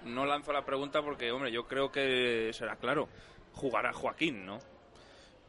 no lanzo la pregunta porque, hombre, yo creo que será claro. Jugará Joaquín, ¿no?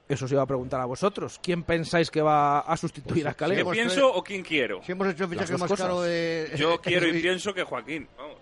Eso os iba a preguntar a vosotros. ¿Quién pensáis que va a sustituir a ¿Quién Calero? hemos pienso o quién quiero? Si hemos hecho el fichaje más cosas. caro de... Yo quiero y pienso que Joaquín. Vamos.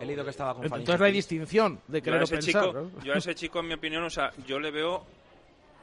He leído que estaba con Entonces no hay distinción de Yo a, querer ese pensar. chico, ¿no? yo a ese chico, en mi opinión, o sea, yo le veo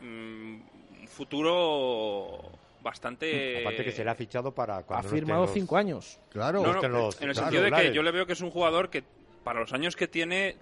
mm, un futuro bastante... Aparte que se le ha fichado para Ha firmado los- cinco años. Claro, No, no, estén los- en el claro, sentido de que yo le veo que es un jugador que, para los años que tiene,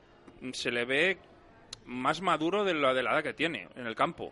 se le ve más maduro de la, de la edad que tiene en el campo.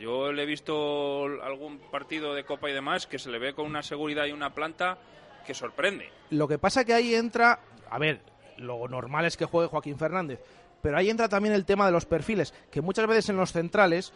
Yo le he visto algún partido de Copa y demás que se le ve con una seguridad y una planta que sorprende. Lo que pasa que ahí entra, a ver, lo normal es que juegue Joaquín Fernández, pero ahí entra también el tema de los perfiles, que muchas veces en los centrales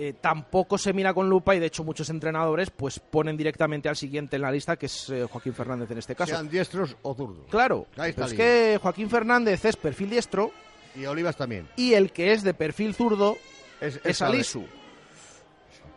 eh, tampoco se mira con lupa y de hecho muchos entrenadores pues ponen directamente al siguiente en la lista, que es eh, Joaquín Fernández en este caso. sean diestros o zurdos. Claro, Ahí está pero es que Joaquín Fernández es perfil diestro Y Olivas también. y el que es de perfil zurdo Es, es Alisu.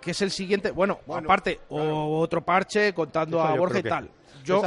Que es el siguiente, bueno, Bueno, aparte, o otro parche contando Eso a Borja y tal. Yo,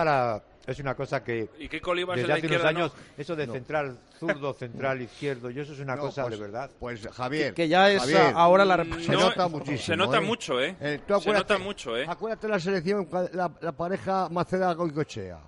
es una cosa que ¿Y qué desde la hace unos no? años, eso de central zurdo, central izquierdo, y eso es una No, cosa pues- de verdad. Pues Javier. que ya es Javier, ahora la. Se nota muchísimo. Se nota ¿eh? mucho, ¿eh? Eh, tú se acuérdate- nota mucho, ¿eh? Acuérdate la selección, la, la pareja Maceda Goicochea.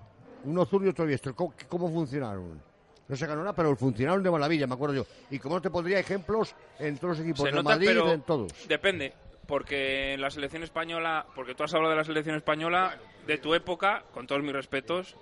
Uno zurdo y otro diestro. ¿Cómo, cómo funcionaron? No se ganó nada, pero funcionaron de maravilla, me acuerdo yo. Y como no te pondría ejemplos en todos los equipos Se de nota, Madrid, pero en todos. depende. Porque en la selección española, porque tú has hablado de la selección española de tu época, con todos mis respetos,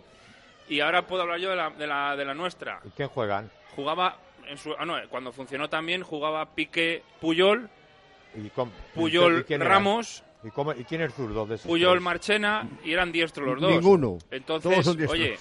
y ahora puedo hablar yo de la, de la, de la nuestra. ¿Y quién juegan? Jugaba, en su, ah, no, cuando funcionó también, jugaba Pique Puyol, ¿Y, con- Puyol y quién? Ramos, ¿Y, cómo- ¿Y quién es zurdo de esos Puyol tres? Marchena, y eran diestros los dos. Ninguno. Entonces, Todos son diestros. oye,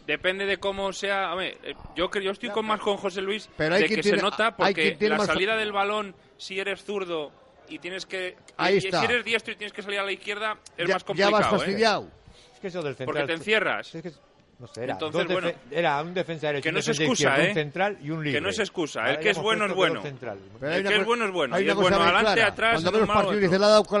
depende de cómo sea. Hombre, eh, yo creo, yo estoy con más con José Luis Pero hay de que tiene- se nota porque la más- salida del balón, si eres zurdo y tienes que. Ahí y está. Si eres diestro y tienes que salir a la izquierda, es ya, más ya complicado. vas ¿eh? fastidiado. Es que eso del central... Porque te encierras. Es que, no sé, era, Entonces, bueno, era un defensa derecho, que no es defensa excusa, ¿eh? un central y un libre. Que no es excusa. Ahora El que ya es bueno es bueno. El que es bueno es bueno. hay Y una es cosa bueno adelante, clara. atrás, Cuando partidos otro. dice, la ha dado con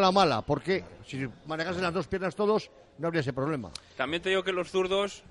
la mala. porque Si manejasen las dos piernas todos, no habría ese problema. También te digo que los zurdos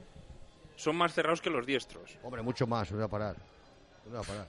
son más cerrados que los diestros. Hombre, mucho más, voy a parar. Voy a parar.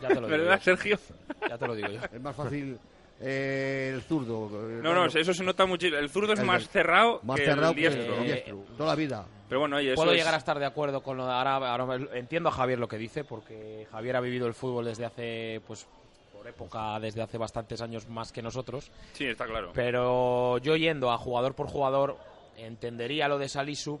Ya te lo digo ¿Verdad, yo. Sergio? Ya te lo digo yo. Es más fácil eh, el zurdo. eh, No, no, eso se nota mucho. El zurdo es El más del- cerrado más que cerrado el que diestro. el diestro. Toda la vida. Pero bueno, oye, eso Puedo es- llegar a estar de acuerdo con lo de ahora, ahora entiendo a Javier lo que dice porque Javier ha vivido el fútbol desde hace pues por época desde hace bastantes años más que nosotros, Sí, está claro. pero yo yendo a jugador por jugador entendería lo de Salisu,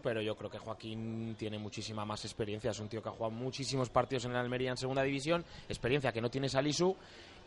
pero yo creo que Joaquín tiene muchísima más experiencia, es un tío que ha jugado muchísimos partidos en el Almería en segunda división, experiencia que no tiene Salisu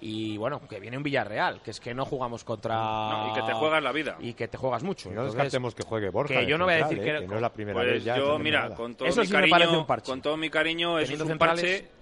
y bueno, que viene un Villarreal, que es que no jugamos contra No, y que te juegas la vida. y que te juegas mucho. Y no Entonces, descartemos que juegue Borja. que yo no voy a decir ¿eh? que- no es la primera Pues vez ya. yo, no mira, con todo, Eso mi sí cariño, con todo mi cariño, eso es un centrales- parche.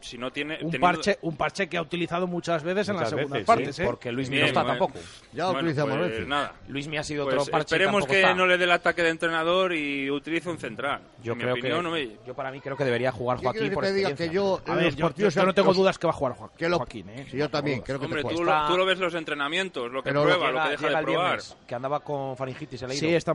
Si no tiene. Un teniendo- parche, un parche que ha utilizado muchas veces en Muchas las segundas veces, partes, sí, ¿eh? porque Luis Bien, no está bueno. tampoco. Ya lo Bueno, utilizamos pues nada. Luis me ha sido Pues otro parche. esperemos que está. no le dé el ataque de entrenador y utilice un central. Yo en mi creo opinión, que no me- yo para mí creo que debería jugar ¿Qué Joaquín por que que yo A en ver, los yo, partidos yo no tengo dudas que va a jugar Joaquín, que lo- Joaquín, ¿eh? Sí, yo también, creo que Hombre, te tú lo, tú lo ves los entrenamientos, lo que Pero prueba, lo que deja de probar. viernes, que andaba con faringitis. Sí, esta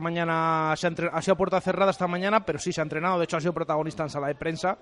mañana se ha, ha sido a puerta cerrada esta mañana, pero sí se ha entrenado. De hecho, ha sido protagonista en sala de prensa.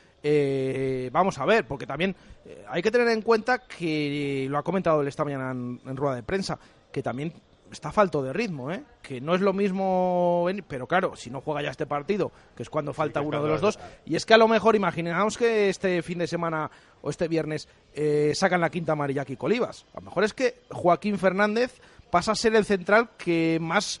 Eh, vamos a ver, porque también eh, hay que tener en cuenta que lo ha comentado él esta mañana en, en rueda de prensa, que también está falto de ritmo, ¿eh? que no es lo mismo, pero claro, si no juega ya este partido, que es cuando falta uno de los dos, y es que a lo mejor imaginamos que este fin de semana o este viernes eh, sacan la quinta amarilla aquí Colivas. A lo mejor es que Joaquín Fernández pasa a ser el central que más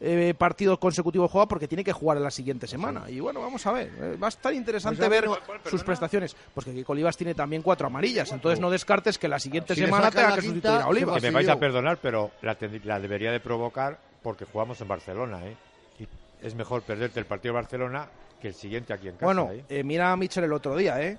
eh, partidos consecutivos juega porque tiene que jugar en la siguiente semana. Y bueno, vamos a ver. eh, va a estar interesante ver sus prestaciones. Pues que Kiko Olivas tiene también cuatro amarillas. Entonces no descartes que la siguiente Si semana tenga que quinta, sustituir a Olivas. Que me vais a perdonar, pero la, la debería de provocar porque jugamos en Barcelona, ¿eh? Y es mejor perderte el partido de Barcelona que el siguiente aquí en casa. Bueno, ¿eh? eh, mira a Mitchell el otro día, ¿eh?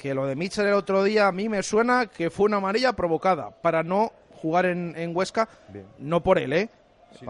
Que lo de Mitchell el otro día a mí me suena que fue una amarilla provocada para no jugar en, en Huesca, Bien. no por él, ¿eh?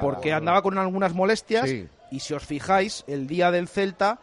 Porque para- andaba con algunas molestias Sí. y si os fijáis, el día del Celta,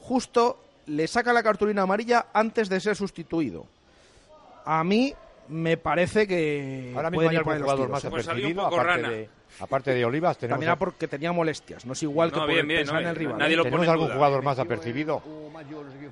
justo le saca la cartulina amarilla antes de ser sustituido. A mí me parece que Ahora mismo hay algún jugador tiros, más ¿eh? Pues un poco aparte rana. de, aparte de Olivas. Tenemos, También era porque tenía molestias, no es igual que por bien, bien, pensar no, en el rival. nadie lo ¿tenemos algún duda. jugador más apercibido.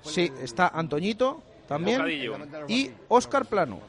Sí, está Antoñito también Bocadillo. y Óscar Plano.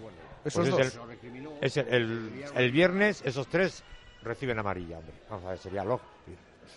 Esos Pues dos. es el, es el, el- el viernes esos tres reciben amarilla, hombre. Vamos a ver, sería, lo,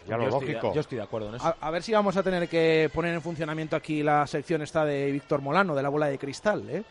sería lo yo, estoy lógico. yo estoy de acuerdo en eso. A, a ver si vamos a tener que poner en funcionamiento aquí la sección esta de Víctor Molano, de la bola de cristal, ¿eh?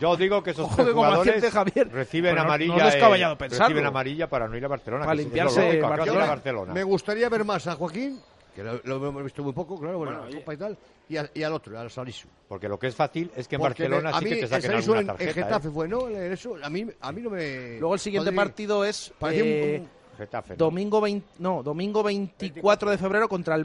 Yo digo que esos Ojo que jugadores acierte Javier. reciben no- amarilla. no eh, reciben amarilla para no ir a Barcelona. Para limpiarse lógico, Barcelona. ir a Barcelona. Me gustaría ver más a Joaquín, que lo, lo hemos visto muy poco, claro, bueno, Bueno. Copa y tal, y, a- y al otro, al Salisu. Porque lo que es fácil es que en Porque Barcelona me- a sí mí que te el saquen Salisu alguna en, en tarjeta. Getafe ¿eh? fue, ¿no? Eso, a mí, a mí no me... Luego el siguiente no diría- partido es parecía un- eh, un- Getafe, ¿no? domingo 20, no, domingo 24 de febrero contra el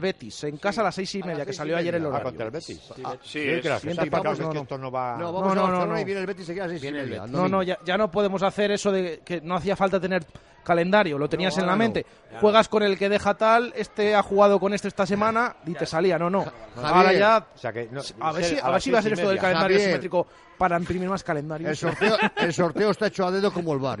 Betis, en casa a las seis y media, que seis y salió ayer el media. Ah, horario. contra el Betis. Ah, Sí, que las siguiente Getafe, partido, es que no, esto no va... No, vamos No, a no, no, Barcelona no. y viene el Betis y se queda a seis y el media. No, no, ya, ya no podemos hacer eso de que no hacía falta tener calendario, lo tenías No, en la no. mente. Juegas con el que deja tal, este ha jugado con este esta semana y te salía, no, no. Javier, Ahora ya O sea que no- a ver si, a ver si va a ser esto del calendario Javier. simétrico para imprimir más calendarios. El sorteo, el sorteo está hecho a dedo como el bar,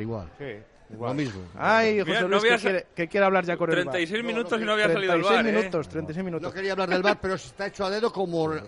igual. Sí, Lo igual. mismo. Ay, José no Luis, había que, quiere, que quiere hablar ya con el VAR. 36 minutos y no había salido el 36 bar, ¿eh? minutos, 36 No minutos. quería hablar del bar, pero está hecho a dedo como... Y,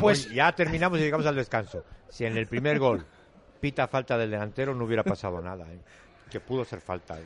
Pues- ya terminamos y llegamos al descanso. Si en el primer gol pita falta del delantero, no hubiera pasado nada. ¿eh? Que pudo ser falta. ¿eh?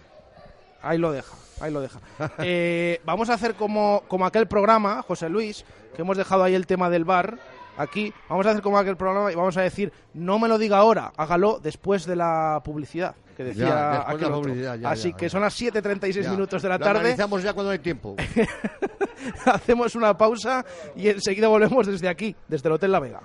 Ahí lo deja, ahí lo deja. Eh, vamos a hacer como, como aquel programa, José Luis, que hemos dejado ahí el tema del bar. Aquí vamos a hacer como aquel programa y vamos a decir, no me lo diga ahora, hágalo después de la publicidad, que decía Ya, después de aquel la publicidad, ya, Así ya, que son las 7.36 Ya. minutos de la Lo tarde. analizamos ya cuando hay tiempo. Hacemos una pausa y enseguida volvemos desde aquí, desde el Hotel La Vega.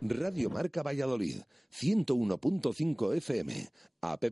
Radio Marca Valladolid, 101.5 FM, app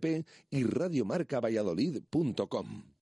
y radiomarcavalladolid.com.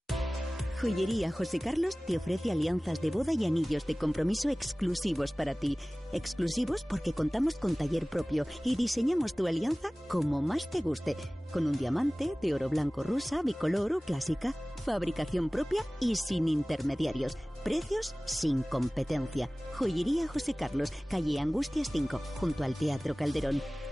Joyería José Carlos te ofrece alianzas de boda y anillos de compromiso exclusivos para ti. Exclusivos porque contamos con taller propio y diseñamos tu alianza como más te guste, con un diamante de oro blanco rusa, bicolor o clásica, fabricación propia y sin intermediarios. Precios sin competencia. Joyería José Carlos, calle Angustias 5, junto al Teatro Calderón.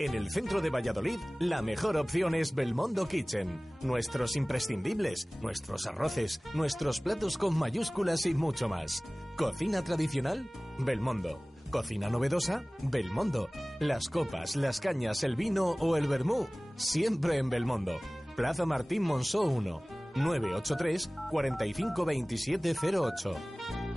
En el centro de Valladolid, la mejor opción es Belmondo Kitchen. Nuestros imprescindibles, nuestros arroces, nuestros platos con mayúsculas y mucho más. Cocina tradicional, Belmondo. Cocina novedosa, Belmondo. Las copas, las cañas, el vino o el vermú, siempre en Belmondo. Plaza Martín Monzó 1, 983 452708.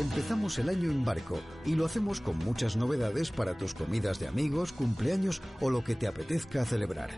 Empezamos el año en barco y lo hacemos con muchas novedades para tus comidas de amigos, cumpleaños o lo que te apetezca celebrar.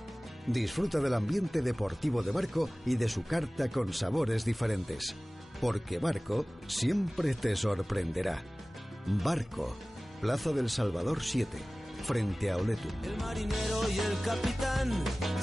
Disfruta del ambiente deportivo de barco y de su carta con sabores diferentes. Porque Barco siempre te sorprenderá. Barco, Plaza del Salvador 7, frente a Oletu. El marinero y el capitán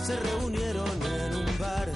se reunieron en un bar.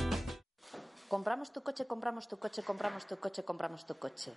Compramos tu coche, compramos tu coche, compramos tu coche, compramos tu coche.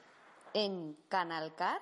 En Canalcar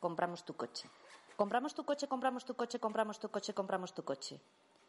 compramos tu coche. Compramos tu coche, compramos tu coche, compramos tu coche, compramos tu coche.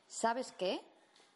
¿Sabes qué?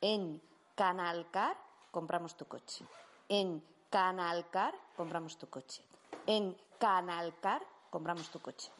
En Canalcar compramos tu coche. En Canalcar compramos tu coche. En Canalcar compramos tu coche.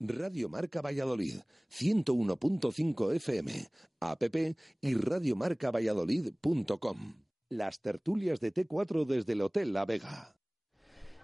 Radio Marca Valladolid, 101.5 FM, app y radiomarcavalladolid.com. Las tertulias de T4 desde el Hotel La Vega.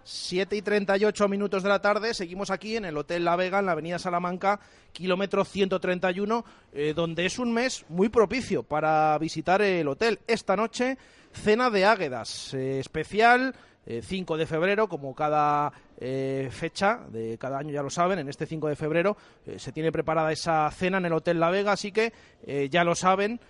7 y 38 minutos de la tarde, seguimos aquí en el Hotel La Vega, en la Avenida Salamanca, kilómetro 131, eh, donde es un mes muy propicio para visitar el hotel. Esta noche, cena de Águedas, eh, especial, eh, 5 de febrero, como cada eh, fecha de cada año, ya lo saben, en este 5 de febrero eh, se tiene preparada esa cena en el Hotel La Vega, así que eh, ya lo saben.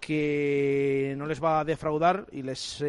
que no les va a defraudar y les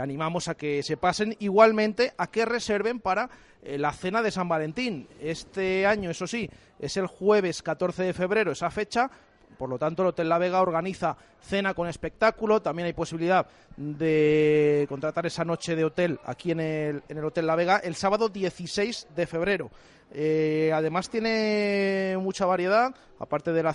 animamos a que se pasen. Igualmente, a que reserven para la cena de San Valentín. Este año, eso sí, es el jueves 14 de febrero esa fecha. Por lo tanto, el Hotel La Vega organiza cena con espectáculo. También hay posibilidad de contratar esa noche de hotel aquí en el, en el Hotel La Vega el sábado 16 de febrero. Eh, además tiene mucha variedad, aparte de la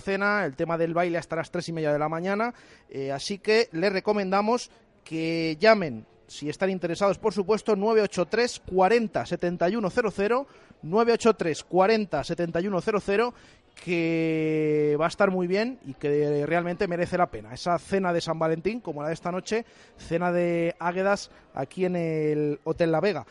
cena, el tema del baile hasta las tres y media de la mañana. Eh, así que les recomendamos que llamen, si están interesados, por supuesto, 983 40 7100, 983 40 7100, que va a estar muy bien y que realmente merece la pena. Esa cena de San Valentín, como la de esta noche, cena de Águedas aquí en el Hotel La Vega.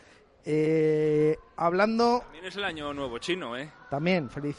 Eh, hablando También es el año nuevo chino, ¿eh? también, feliz,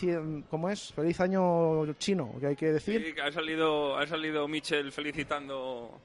¿cómo es? Feliz año chino, que hay que decir. Sí, ha salido, ha salido Michel felicitando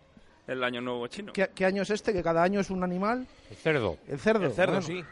el año nuevo chino. ¿Qué, qué año es este? Que cada año es un animal. El cerdo. El cerdo. El cerdo, bueno. sí.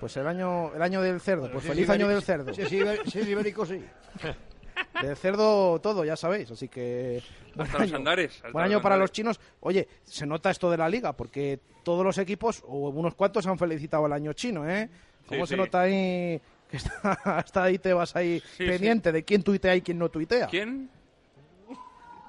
Pues el año, el año del cerdo. Pues Si feliz año ibérico- del cerdo. Si es, si es ibérico, sí. Del cerdo todo, ya sabéis. Así que. buen Hasta los año. andares, hasta Buen los año para andares. los chinos. Oye, se nota esto de la liga, porque todos los equipos, o unos cuantos, han felicitado el año chino, ¿eh? ¿Cómo Sí, se sí. nota ahí que está, está ahí Tebas ahí Sí, pendiente de quién tuitea y quién no tuitea? ¿Quién?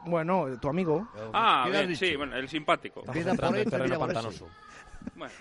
Bueno, tu amigo. Ah, ¿Quién has bien, sí, bueno, el simpático. Por ahí, terreno pantanoso. Bueno,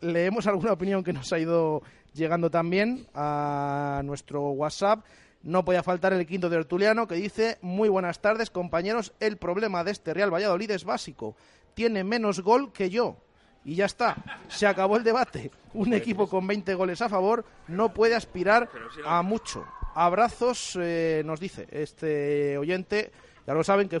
leemos alguna opinión que nos ha ido llegando también a nuestro WhatsApp. No podía faltar el quinto tertuliano que dice, muy buenas tardes compañeros, el problema de este Real Valladolid es básico, tiene menos gol que yo. Y ya está, se acabó el debate. Un equipo con 20 goles a favor no puede aspirar a mucho. Abrazos, eh, nos dice este oyente, ya lo saben que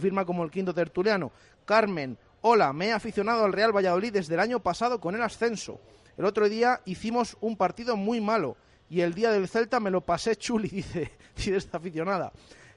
firma como el quinto tertuliano. Carmen, hola, me he aficionado al Real Valladolid desde el año pasado con el ascenso. El otro día hicimos un partido muy malo y el día del Celta me lo pasé chuli, dice, esta aficionada.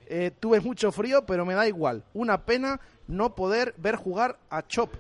Eh, tuve mucho frío, pero me da igual. Una pena no poder ver jugar a Chop.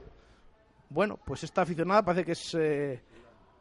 Bueno, pues esta aficionada parece que es... eh,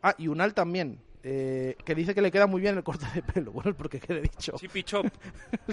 Ah, y Unal también, eh, que dice que le queda muy bien el corte de pelo. Bueno, porque quede dicho. Chippy Chop.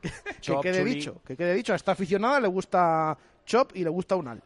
que Chop, quede chuli. dicho, que quede dicho. A esta aficionada le gusta Chop y le gusta Unal.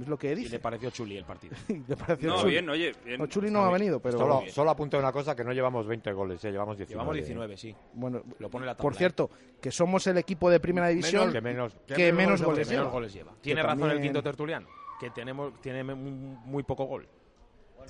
Es lo que Y dice. le pareció chuli el partido. Le pareció No, chuli. bien, oye, bien. No, Chuli no ha venido, pero... Solo, solo apunto una cosa, que no llevamos 20 goles, eh, llevamos 19. Llevamos 19, sí. Bueno, Lo pone la tabla. por cierto, que somos el equipo de primera división que menos- que menos Que goles menos lleva. goles lleva. Tiene Que razón el también- quinto tertuliano, que tenemos, tiene muy poco gol.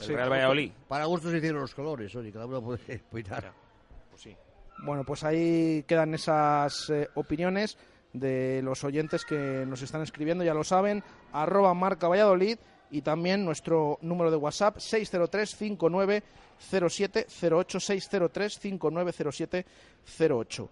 El Sí. Real Valladolid. Para gustos se hicieron los colores, oye, cada uno puede opinar. Pues sí. Bueno, pues ahí quedan esas eh, opiniones de los oyentes que nos están escribiendo, ya lo saben, arroba marca Valladolid y también nuestro número de WhatsApp 603-590708, 603-590708.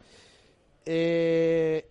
Eh,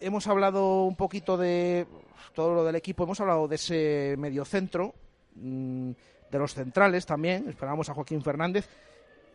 hemos hablado un poquito de todo lo del equipo, hemos hablado de ese mediocentro, mm, de los centrales también, esperamos a Joaquín Fernández.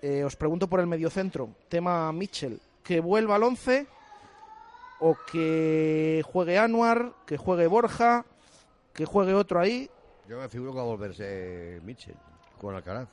Eh, os pregunto por el mediocentro, tema Mitchell, que vuelva al 11 o que juegue Anuar, que juegue Borja, que juegue otro ahí. Yo me figuro que va a volverse Mitchell con Alcaraz.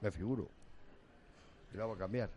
Me figuro. Y lo va a cambiar.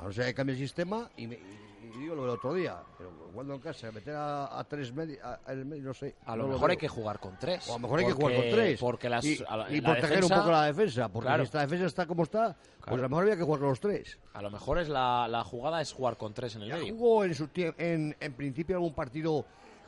A no ser que cambie el sistema y, me- y- y digo lo del otro día. Pero jugando en casa, meter a, a tres medios, el medio, no sé. A lo no mejor hay veo. que jugar con tres. O a lo mejor hay que jugar Porque- con tres. Porque las, y, a la- y la proteger defensa- un poco la defensa. Porque Claro. si esta defensa está como está, pues a lo mejor había que jugar con los tres. A lo mejor es la, la jugada es jugar con tres en el Ya medio. jugó en, su tie- en, en principio algún partido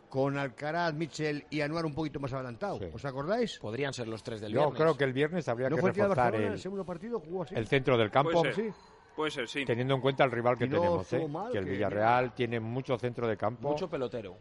con Alcaraz, Mitchell y Anuar un poquito más adelantado. ¿Os acordáis? Podrían ser los tres del Yo viernes. creo que el viernes habría ¿No que reforzar el, el segundo partido? Jugó así. el centro del campo, Puede ser. Sí. Puede ser, sí. teniendo en cuenta el rival que no tenemos. ¿eh? mal, que el que Villarreal tiene mucho centro de campo. Mucho pelotero.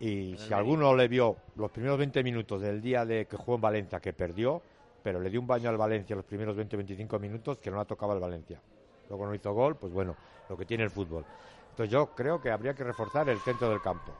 Y si alguno le vio los primeros 20 minutos del día de que jugó en Valencia, que perdió, pero le dio un baño al Valencia los primeros 20-25 minutos, que no la tocaba el Valencia. Luego no hizo gol, pues bueno, lo que tiene el fútbol. Entonces yo creo que habría que reforzar el centro del campo.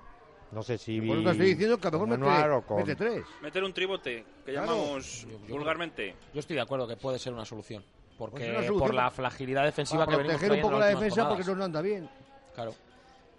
No sé si... Por te estoy diciendo que a lo mejor mete, con- mete tres. Meter un tribote, que Claro. llamamos vulgarmente. Yo estoy de acuerdo que puede ser una solución. Porque Pues por la fragilidad defensiva Para que venimos proteger un poco la defensa porque jornadas. no anda bien. Claro.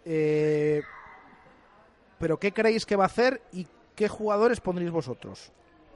Eh, ¿Pero qué creéis que va a hacer y qué jugadores pondréis vosotros?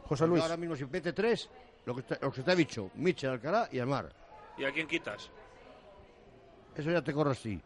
José Luis. Ahora mismo si mete tres, lo que, está- lo que te ha dicho, Mitchell, Alcaraz y Almar. ¿Y a quién quitas? Eso ya te corre así.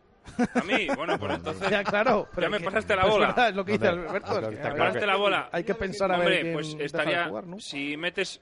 A mí, bueno, pues entonces. Ya, claro. Ya me que- pasaste la bola. es lo que dice Hombre, Alberto. ah, Me pasaste la bola. Hay que pensar a ver Hombre, quién pues estaría. jugar, ¿no? Si metes.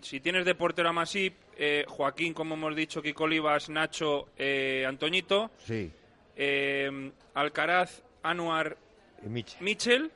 Si tienes de portero a Masip, eh, Joaquín, como hemos dicho, Kiko Olivas, Nacho, eh, Antoñito, Sí. eh, Alcaraz, Anuar, Y. Michel,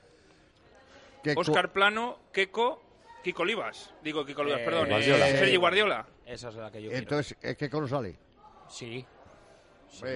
Oscar Plano, Keko, Kiko Olivas. Digo Kiko Olivas, Eh, perdón. Guardiola. eh, Sergi Guardiola. Esa es la que yo quiero. Entonces, ¿es que no sale? Sí. Sí.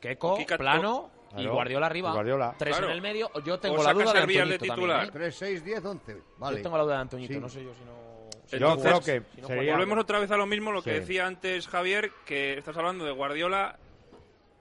Keco, Kika- Plano y Claro, Guardiola arriba. y Guardiola. Tres Claro. en el medio. Yo tengo O la duda de a Hervías de Antoñito titular. también, ¿eh? 3, 6, 10, 11. Vale. Yo tengo la duda de Antoñito, Sí. no sé yo si no... Yo Entonces, creo que si no sería... Volvemos otra vez a lo mismo, lo que decía antes Javier, que estás hablando de Guardiola,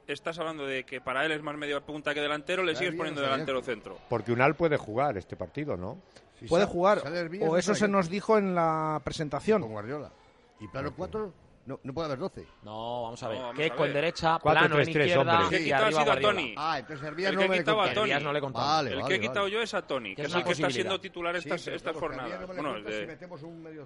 estás hablando de que para él es más medio punta que delantero, le sigues poniendo delantero centro. Porque Unal puede jugar este partido, ¿no? Si Puede jugar. sale O eso se nos dijo en la presentación. Con Guardiola. Y plano 4, no, no puede haber 12. No, vamos a ver. No, ver. en derecha, Cuatro, Plano tres, en tres, izquierda hombre. El que he y quitado ha arriba sido a. Tony. Ah, entonces Hervías El no que me he le quitado a contamos. Tony. Hervías no le contamos. Vale, el que vale, he quitado vale. yo es a Tony, que es es el que está siendo titular Sí, Hervías jornadas. no Bueno, de- si metemos un medio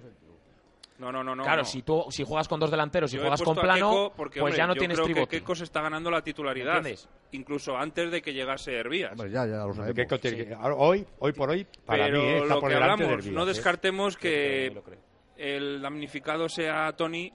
centro. no, no, no, no. Claro, no. si tú si juegas con dos delanteros Yo he juegas con Plano, porque, pues hombre, ya no yo tienes creo tribote. que Keco se está ganando la titularidad, ¿Entiendes? incluso antes de que llegase Hervías. Hombre, ya, ya lo sabemos. Keiko tiene que- hoy, hoy por hoy, para Pero mí, eh, está lo por que delante hablamos, de no ¿eh? descartemos que el damnificado sea Tony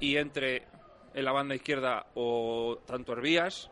y entre en la banda izquierda o tanto Hervías,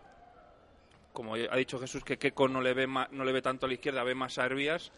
como ha dicho Jesús que Keco no le ve ma- no le ve tanto a la izquierda, ve más a Hervías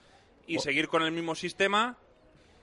y seguir con el mismo sistema,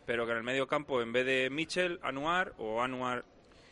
pero que en el medio campo en vez de Michel, Anuar o Anuar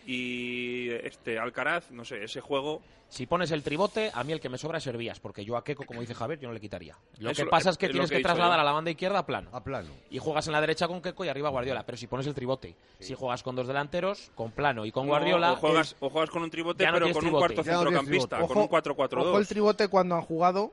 y este Alcaraz, no sé, ese juego Si pones el tribote, a mí el que me sobra es Hervías, porque yo a Keco, como dice Javier, yo no le quitaría. Lo Eso que pasa es que tienes que trasladar yo. a la banda izquierda a Plano. A plano. Y juegas en la derecha con Keco y arriba Guardiola. Pero si pones el tribote, si juegas con dos delanteros, con Plano y con No, Guardiola... o juegas, o juegas con un tribote no pero con un cuarto Ya no tienes centrocampista, con un 4-4-2. Ojo el tribote cuando han jugado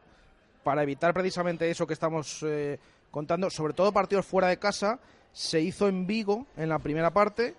para evitar precisamente eso que estamos eh, contando, sobre todo partidos fuera de casa, se hizo en Vigo en la primera parte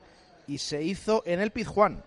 y se hizo en el Pizjuán.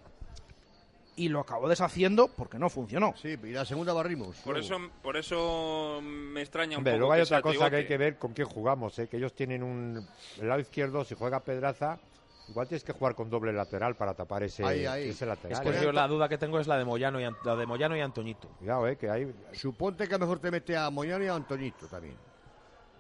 Y lo acabó deshaciendo porque no funcionó. Sí, y la segunda barrimos. Por eso, por eso me extraña un Hombre, poco. luego hay otra cosa que hay que ver con quién jugamos, ¿eh? que ellos tienen un el lado izquierdo, si juega Pedraza, igual tienes que jugar con doble lateral para tapar ese, Ahí, ahí. ese lateral. Es que yo la duda que tengo es la de Moyano y, An- la de Moyano y Antoñito. Cuidado, eh, que hay... Suponte que a lo mejor te mete a Moyano y a Antoñito también.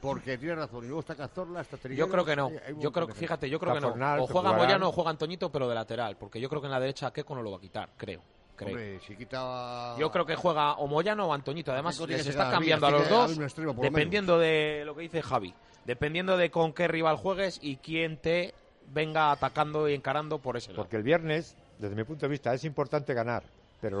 Porque tiene razón. Y luego está Cazorla, está Yo Trigueros, creo que no. un Yo creo fíjate, yo creo que no. O juega jugarán. Moyano o juega Antoñito, pero de lateral. Porque yo creo que en la derecha Keco no lo va a quitar, creo. creo. Hombre, si quita... Yo creo que juega o Moyano o Antoñito. Además, Keco les está cambiando a los dos extremo, lo dependiendo de lo que dice Javi. Dependiendo de con qué rival juegues y quién te venga atacando y encarando por ese lado. Porque el viernes, desde mi punto de vista, es importante ganar, pero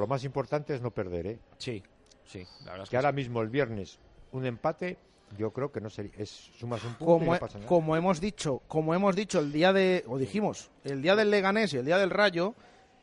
lo más importante es no perder, ¿eh? Sí, sí, la verdad es Que que ahora sí. mismo el viernes un empate, yo creo que no sería, es sumas un punto y Como, no pasa nada. como hemos dicho, como hemos dicho el día de, o dijimos, el día del Leganés y el día del Rayo,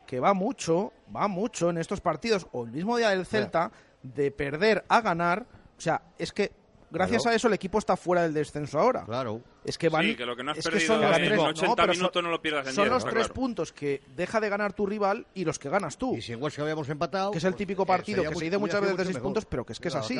que va mucho, va mucho en estos partidos, o el mismo día del Celta, de perder a ganar. O sea, es que gracias Claro. a eso el equipo está fuera del descenso ahora. Claro. Es que van, Sí, que lo que no has es que perdido son los en tres, 80 no, minutos son- no lo pierdas en son 10, los tres claro. puntos que deja de ganar tu rival y los que ganas tú. Y si en Huesca habíamos empatado... que es el pues, típico eh, partido que se dice muchas veces de seis mejor. puntos, pero que es que es así.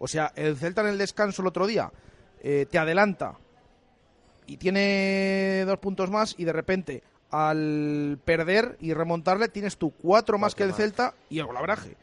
O sea, el Celta en el descanso el otro día eh, te adelanta y tiene dos puntos más y de repente al perder y remontarle tienes tú cuatro más que el Celta y el golabraje.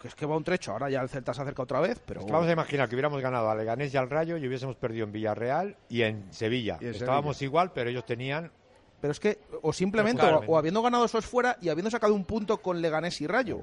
Que es que va un trecho. Ahora ya el Celta se acerca otra vez, pero... Vamos a imaginar que hubiéramos ganado a Leganés y al Rayo y hubiésemos perdido en Villarreal y en Sevilla. Y en Estábamos igual, pero ellos tenían... Pero es que, o simplemente, o habiendo ganado esos fuera y habiendo sacado un punto con Leganés y Rayo.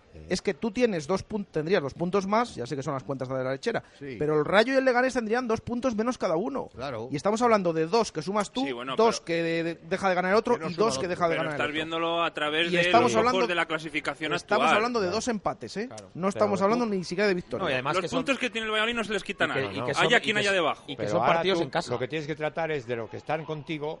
Es que tú tienes dos puntos, tendrías dos puntos más, ya sé que son las cuentas de la lechera, Sí. pero el Rayo y el Leganés tendrían dos puntos menos cada uno. Claro. Y estamos hablando de dos que sumas tú, Sí, bueno, dos pero- que de- de- deja de ganar el otro no y dos que deja de Pero ganar estás el otro. viéndolo a través Y de estamos los hablando- ojos de la clasificación Estamos actual. hablando de dos empates, ¿eh? Claro. No estamos Pero hablando tú- ni siquiera de victoria. No, y además Los que son- puntos que tiene el Valladolid no se les quita nada. y que son- haya y quien haya debajo. y que son partidos en casa. Lo que tienes que tratar es de lo que están contigo,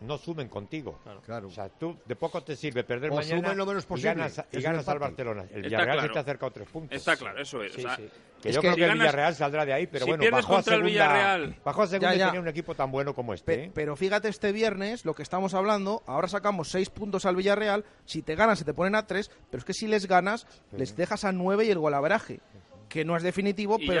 no sumen contigo. Claro. O sea, tú de poco te sirve perder mañana y ganas, al. Barcelona. El Villarreal claro. se te ha acercado tres puntos. Está claro, eso es. Sí, o sea, sí. Que Es yo que creo si que el ganas- Villarreal saldrá de ahí, pero si bueno, bajó a contra el segunda, Villarreal- bajó a segunda Ya, y ya. tenía un equipo tan bueno como este. Pe- ¿eh? Pero fíjate este viernes lo que estamos hablando, ahora sacamos seis puntos al Villarreal, si te ganas se te ponen a tres, pero es que si les ganas les dejas a nueve y el golaveraje, que no es definitivo, y pero,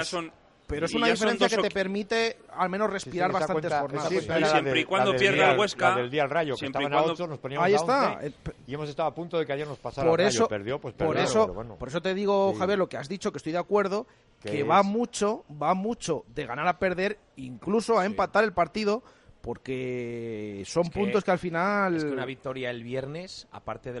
ya son pero es Y una diferencia que te permite al menos respirar esa bastantes cuenta- jornadas. era la siempre y cuando pierda el Huesca, la del día al Rayo, que siempre y estaban a cuando- 8, nos poníamos Ahí a está. 11, Eh, p- y hemos estado a punto de que ayer nos pasara por el Rayo. eso, perdió, pues por perdió, eso, pero bueno. por eso te digo, Sí. Javier, lo que has dicho, que estoy de acuerdo, Que que va es- mucho, va mucho de ganar a perder, incluso a empatar el partido, porque son que- puntos que al final. Es que una victoria el viernes, aparte de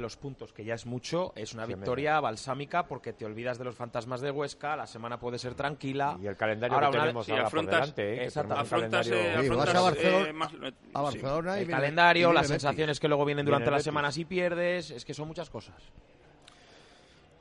los puntos, que ya es mucho, es una Sí, victoria balsámica porque te olvidas de los fantasmas de Huesca, la semana puede ser tranquila. Y el calendario Ahora que una- tenemos y ahora por afrontas- delante, ¿eh? Exactamente. afrontas, eh, calendario- Sí, vas afrontas, a Barcelona- eh, más- A sí. Barcelona y el viene- calendario, viene las Betis. sensaciones que luego vienen Viene durante el la semana si pierdes, es que son muchas cosas.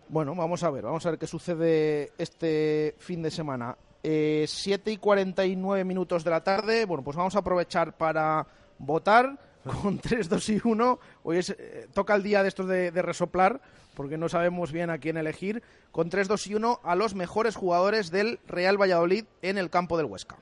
Bueno, vamos a ver, vamos a ver qué sucede este fin de semana. Eh, 7 y 49 minutos de la tarde. Bueno, pues vamos a aprovechar para votar con 3, 2 y 1. Hoy es, eh, toca el día de estos de, de resoplar, porque no sabemos bien a quién elegir. Con 3, 2 y 1 a los mejores jugadores del Real Valladolid en el campo del Huesca.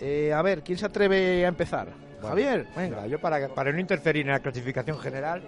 Eh, a ver, ¿quién se atreve a empezar? Bueno, Javier, venga. Yo para, para no interferir en la clasificación general,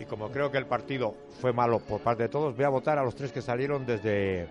y como creo que el partido fue malo por parte de todos, voy a votar a los tres que salieron desde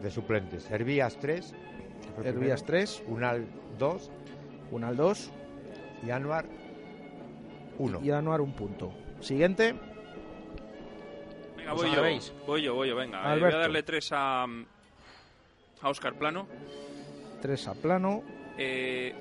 de suplentes. Hervías 3, Hervías 3, Unal 2 Unal 2 y Anuar 1. y Anuar un punto. Siguiente, Venga, ¿Os voy yo, atrevéis? voy yo, voy yo, venga. Eh, voy a darle tres a, a Oscar Plano, 3 a Plano, eh,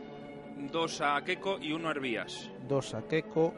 dos a Keco y uno a Hervías. 2 a Queco,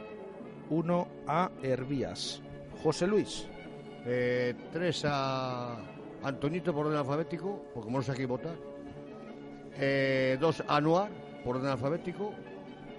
1 a Hervías. José Luis, Eh, tres a Antonito por orden alfabético, porque como no sé a quién votar. Eh, dos a Anuar por orden alfabético.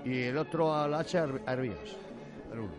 Y el otro a la H a Hervías. El uno.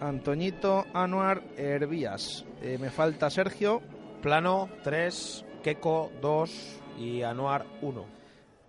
Antoñito, Anuar, Hervías. Eh, me falta Sergio, Plano 3, Keco 2 y Anuar 1.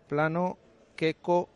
Plano, Queco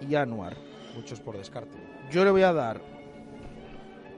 y Anuar. Muchos por descarte. Yo le voy a dar.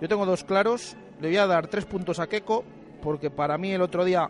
Yo tengo dos claros. Le voy a dar tres puntos a Keco, porque para mí el otro día,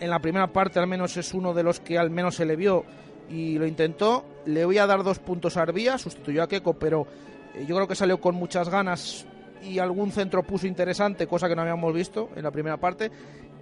en la primera parte al menos, es uno de los que al menos se le vio y lo intentó. Le voy a dar dos puntos a Arbía, sustituyó a Keco, pero eh, yo creo que salió con muchas ganas y algún centro puso interesante, cosa que no habíamos visto en la primera parte.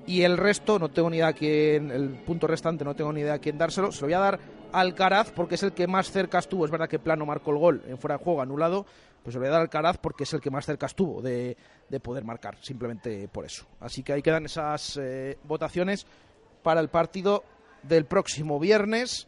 Y el resto, no tengo ni idea quién, el punto restante, no tengo ni idea a quién dárselo. Se lo voy a dar a Alcaraz porque es el que más cerca estuvo. Es verdad que Plano marcó el gol en fuera de juego anulado, pues se lo voy a dar a Alcaraz porque es el que más cerca estuvo de, de poder marcar, simplemente por eso. Así que ahí quedan esas eh, votaciones para el partido del próximo viernes.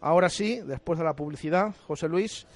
Ahora sí, después de la publicidad, José Luis,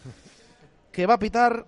que va a pitar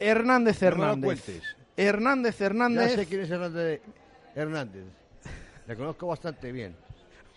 Hernández No lo pues, Hernández. Hernández Ya Hernández. sé quién es Hernández. Hernández. Le conozco bastante bien.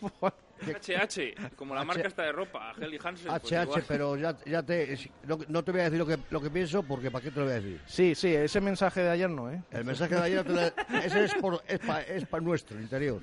HH, como la marca esta de ropa, Helly Hansen. pues HH, igual. pero ya, ya te, no, no te voy a decir lo que, lo que pienso porque ¿para qué te lo voy a decir? Sí, sí, ese mensaje de ayer no, ¿eh? El mensaje de ayer, te lo- ese es para es pa- es pa nuestro interior.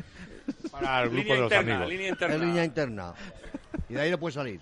Para el grupo Línea de los interna, amigos. línea interna. Es línea interna. Y de ahí no puede salir.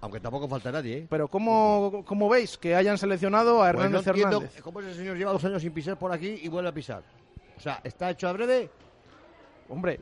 Aunque tampoco falta nadie, ¿eh? Pero ¿cómo, cómo veis que hayan seleccionado a Pues no Hernández entiendo Hernández? cómo ese señor lleva dos años sin pisar por aquí y vuelve a pisar. O sea, ¿está hecho a breve? Hombre,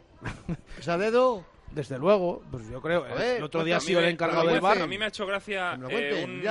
¿Es a dedo? Desde luego, pues yo creo. Joder, el otro pues día ha sido el encargado del bar. A mí me ha hecho gracia eh, un-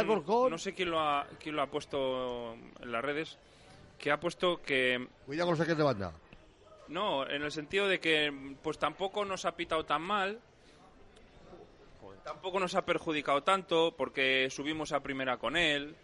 no sé quién lo, ha, quién lo ha puesto en las redes, que ha puesto que Cuidado con los saques de banda. no, en el sentido de que pues tampoco nos ha pitado tan mal, tampoco nos ha perjudicado tanto porque subimos a primera con él.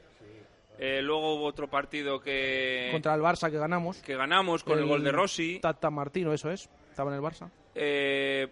Eh, luego hubo otro partido que Contra el Barça que ganamos. que ganamos con el, gol de Rossi. Tata Martino, eso es. Estaba en el Barça. Eh,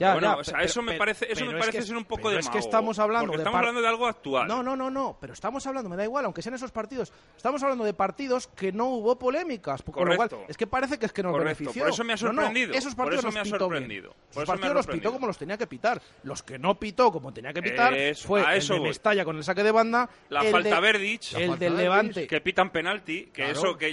Ya, bueno, ya, o sea, pero- eso me parece, eso me es parece que- ser un poco pero de es que estamos hablando porque de estamos par- hablando de algo actual. No, no, no, no, pero estamos hablando, me da igual, aunque sean esos partidos, estamos hablando de partidos que no hubo polémicas, con lo cual, es que parece que es que nos Correcto, benefició. por eso me ha No, no, sorprendido, esos por partidos eso los me ha pitó sorprendido, bien. por Esos eso me ha partidos los pitó como los tenía que pitar. Los que no pitó como tenía que pitar Eso, fue a el eso de. Mestalla con el saque de banda, La el falta de, Verdic, el del Levante, que pitan penalti, que Claro, eso que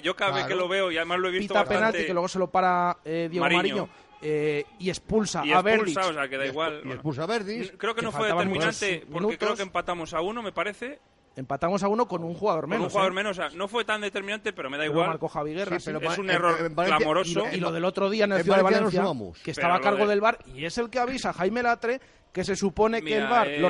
yo cada vez que lo veo y además lo he visto pita bastante penalti que luego se lo para eh, Diego Mariño. Mariño, eh, y expulsa y a Verdic. o sea que da igual. Y expulsa a Verdis. Creo que que no fue determinante porque minutos. creo que empatamos a uno, me parece, Empatamos a uno con un jugador con menos. un jugador ¿eh? menos, o sea, no fue tan determinante, pero me da Pero igual. marcó Javi Guerra, Sí, pero es un en- error en Valencia- clamoroso. Y lo del otro día en el En Ciudad de Valencia nos Valencia, sumamos. que Pero estaba a cargo de- del bar y es el que avisa a Jaime Latre que se supone que Mira, el bar, eh, lo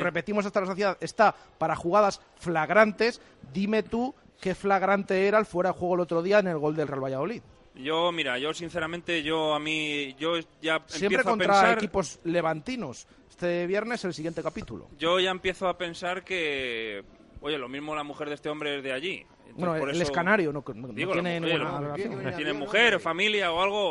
repetimos hasta la saciedad, está para jugadas flagrantes. Dime tú qué flagrante era el fuera de juego el otro día en el gol del Real Valladolid. Yo, mira, yo sinceramente, yo a mí, yo ya Siempre empiezo contra a pensar, equipos levantinos. Este viernes el siguiente capítulo. yo ya empiezo a pensar que, oye, lo mismo la mujer de este hombre es de allí. Entonces, Bueno, por él eso- es canario, no, no- tiene mujer, ninguna ¿no? relación. tiene mujer, familia o algo,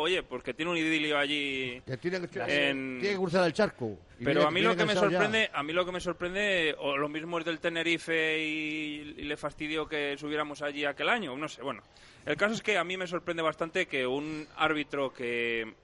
oye, pues que tiene un idilio allí. Que tiene, que- en- tiene que cruzar el charco. Pero viene- a mí lo que me ya. sorprende, a mí lo que me sorprende, o lo mismo es del Tenerife y, y le fastidió que subiéramos allí aquel año, no sé, bueno. El caso es que a mí me sorprende bastante que un árbitro que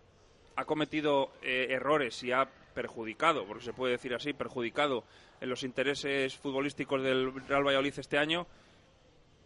ha cometido eh, errores y ha perjudicado, porque se puede decir así, perjudicado en los intereses futbolísticos del Real Valladolid este año,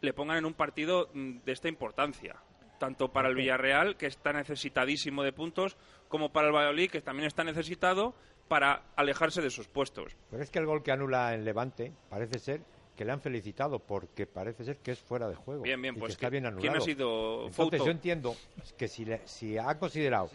le pongan en un partido mm, de esta importancia. Tanto para el Villarreal, que está necesitadísimo de puntos, como para el Valladolid, que también está necesitado para alejarse de sus puestos. Pero es que el gol que anula en Levante parece ser que le han felicitado porque parece ser que es fuera de juego. Bien, bien, y que pues está bien anulado. ¿quién ha sido Entonces Fouto? yo entiendo que si, le- si ha considerado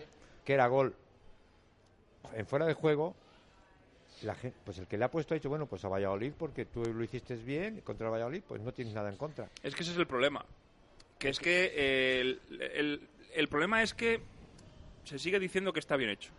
que era gol en fuera de juego, la gen- pues el que le ha puesto ha dicho, bueno, pues a Valladolid porque tú lo hiciste bien contra el Valladolid, pues no tienes nada en contra. Es que ese es el problema. Que es que eh, el, el- el problema es que se sigue diciendo que está bien hecho.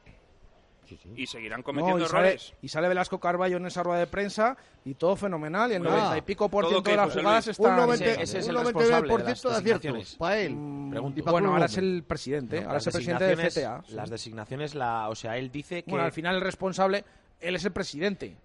Y seguirán No, cometiendo y, sale, errores. y sale Velasco Carballo en esa rueda de prensa y todo fenomenal. Y el Muy 90 bien. y pico por Todo ciento de las José jugadas están... Un 90 Ese- ese es el responsable de 99% las de aciertos. Para él. Pregunto. Y pa' Bueno, ahora es el presidente, No, ahora es el presidente del CTA. sí. Las designaciones, la, o sea, él dice que... Bueno, al final el responsable, él es el presidente.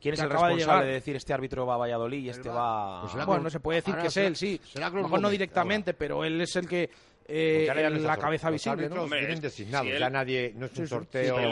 ¿Quién es que el acaba de responsable llegar. de decir este árbitro va a Valladolid y este va... Pues Bueno, no se puede decir ahora que es él, sí. será A lo Cruz mejor no directamente, pero él es el que... eh, la cabeza visible, ¿no? árbitros Hombre, vienen es- designados, si él- ya nadie, no es un Sí, sorteo. sí,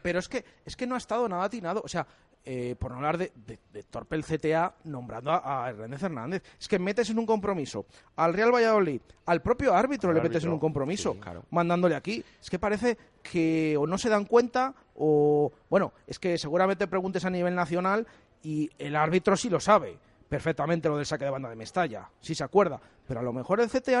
pero es que es que no ha estado nada atinado. O sea, eh, por no hablar de, de, de torpe el CTA nombrando a, a Hernández Hernández. Es que metes en un compromiso al Real Valladolid, al propio árbitro Al le metes árbitro, en un compromiso, sí, claro. mandándole aquí. Es que parece que o no se dan cuenta o... Bueno, es que seguramente preguntes a nivel nacional y el árbitro sí lo sabe perfectamente lo del saque de banda de Mestalla, sí se acuerda, pero a lo mejor el CTA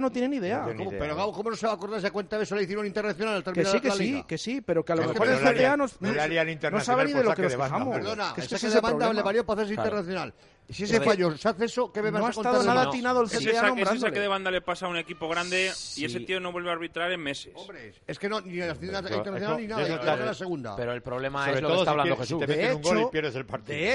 no tiene ni idea. No tiene ni ¿Cómo- idea. Pero Gabo, ¿cómo no se va a acordar esa cuenta de eso? Le hicieron internacional al Que terminar sí, que la sí, liga. que sí, pero que a lo Es que mejor no el CTA no, no no sabe ni de lo que nos quejamos. Perdona, Que es que esa ese es de el banda problema. le valió para hacerse Claro. internacional. Y si ese fallo se hace eso, ¿qué me No vas ha a contar? estado de nada mí? atinado el CTA saque, ese nombrándole. saque de banda le pasa a un equipo grande y ese Sí. tío no vuelve a arbitrar en meses. Hombre, es que no, ni la internacional ni nada, está- la segunda. Pero el problema Sobre es lo que está si hablando si Jesús. te De meten un gol y hecho, pierdes el partido. de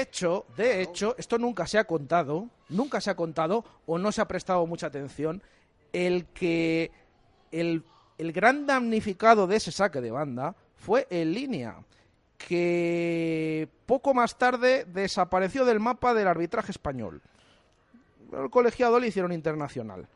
hecho, de hecho, esto nunca se ha contado, nunca se ha contado o no se ha prestado mucha atención el que el, el gran damnificado de ese saque de banda fue el línea que poco más tarde desapareció del mapa del arbitraje español. El colegiado le hicieron internacional.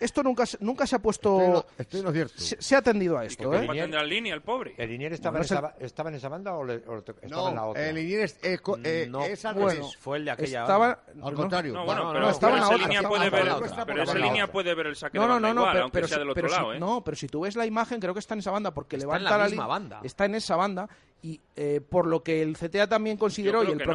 Esto nunca, se- nunca se ha puesto... Estoy en lo- estoy en lo cierto. Se, se ha atendido a ¿Y esto, ¿eh? tendrá el línea, el pobre? ¿El Linier estaba, Bueno, en es esa, ba- estaba en esa banda o, le- o estaba en la No, otra? el Inier es, eh, co- eh, No, es al bueno, revés. Fue el de aquella Estaba... Al no, contrario. No, bueno, No, no, pero, no, estaba en pero la esa otra, línea puede ver, pero esa línea puede ver el saque No, de no, banda no, no, igual, pero, aunque pero sea si- del otro lado, ¿eh? no, pero si tú ves la imagen, creo que está en esa banda, porque Está en levanta la misma banda. Está en esa banda y eh, por lo que el CTA también consideró y el propio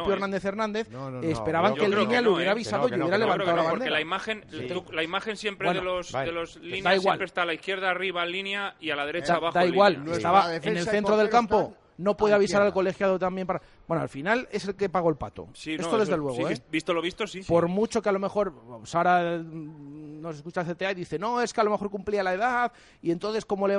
no, ¿eh? Hernández Hernández No, no, eh, no, esperaban que el línea que le no, hubiera ¿eh? avisado y hubiera levantado la no, porque bandera. la imagen, Sí. tú- la imagen siempre Bueno, de los, vale. de los líneas Da igual. siempre está a la izquierda arriba línea y a la derecha Da, abajo da igual, línea. Estaba en el centro del campo. No puede avisar al colegiado también para. Bueno, al final es el que pagó el pato. Sí, no, Esto eso- desde luego, sí, ¿eh? Visto lo visto, sí. Por mucho que a lo mejor Sara mm, nos escucha el CTA y dice, no, es que a lo mejor cumplía la edad y entonces como le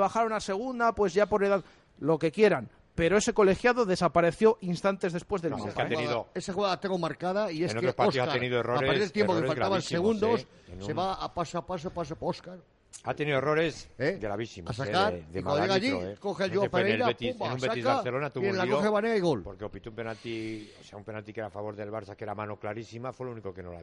bajaron a segunda, pues ya por edad, lo que quieran. Pero ese colegiado desapareció instantes después del No, mapa, es que ha ¿eh? tenido- Esa jugada tengo marcada y es En que otros partidos ha tenido errores- a partir del tiempo que faltaban gravísimos, segundos, ¿eh? En se un- va a paso a paso, paso a Óscar. Ha tenido errores ¿Eh? gravísimos. A sacar, eh, de, de y cuando llega allí, eh. coge a Ese Joao fue en el Pereira, Betis, pumba, en un saca, Betis Barcelona tuvo y en un la lío coge Banega y gol. Porque pitó un penalti, o sea, un penalti que era a favor del Barça, que era mano clarísima, fue lo único que no la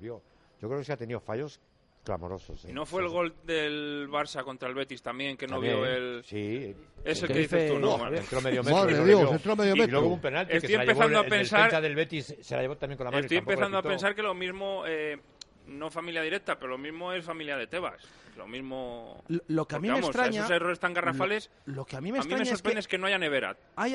vio. Yo creo que se ha tenido fallos clamorosos. eh. ¿Y no fue el gol del Barça contra el Betis también que no También, vio el... Sí. Es el ¿Qué que dices dice- tú, ¿no? Entró medio metro. Madre y Dios, entró medio y metro. luego hubo un penalti que Estoy se la llevó empezando el, a el pensar- defensa del Betis se la llevó también con la mano. y Estoy empezando a pensar que lo mismo, eh, no familia directa, pero lo mismo es familia de Tebas. Lo mismo... Lo- lo que a mí Porque, me vamos, extraña- Esos errores tan garrafales... Lo, lo que a mí me a mí me extraña es sorprende que es que no haya nevera. hay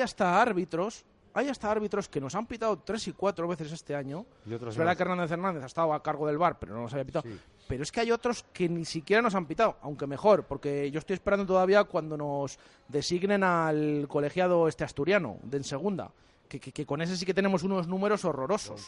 hasta árbitros, hay hasta árbitros que nos han pitado tres y cuatro veces este año. Y otros es verdad más. que Hernández Hernández ha estado a cargo del bar, pero no nos había pitado. Pero es que hay otros que ni siquiera nos han pitado, aunque mejor, porque yo estoy esperando todavía cuando nos designen al colegiado este asturiano, de en segunda, que, que- que con ese sí que tenemos unos números horrorosos.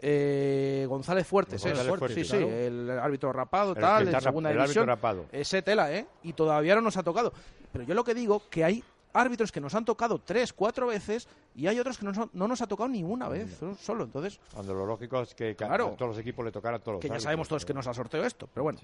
eh, González Fuertes, González es. Fuertes, sí, claro. sí, el árbitro rapado, El tal, en segunda el división. rapado. Ese tela, ¿eh? Y todavía no nos ha tocado. Pero yo lo que digo, que hay árbitros que nos han tocado tres, cuatro veces y hay otros que no, no nos ha tocado ni una vez, solo. Entonces, Cuando lo lógico es que Claro. a todos los equipos le tocara a todos los que ya árbitros, sabemos todos que nos ha sorteado esto, pero bueno.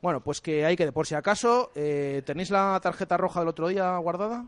Bueno, pues que hay que, por si acaso, eh, ¿tenéis la tarjeta roja del otro día guardada?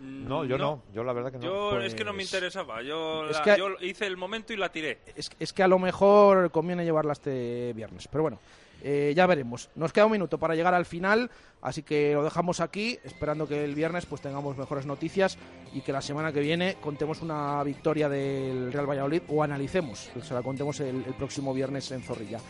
No, yo no. Yo la verdad que no. Yo es que no me Pues- interesaba. Yo, Es la- que- yo hice el momento y la tiré. Es, es que a lo mejor conviene llevarla este viernes, pero bueno, eh, ya veremos. Nos queda un minuto para llegar al final, así que lo dejamos aquí, esperando que el viernes pues tengamos mejores noticias y que la semana que viene contemos una victoria del Real Valladolid o analicemos, se la contemos el, el próximo viernes en Zorrilla.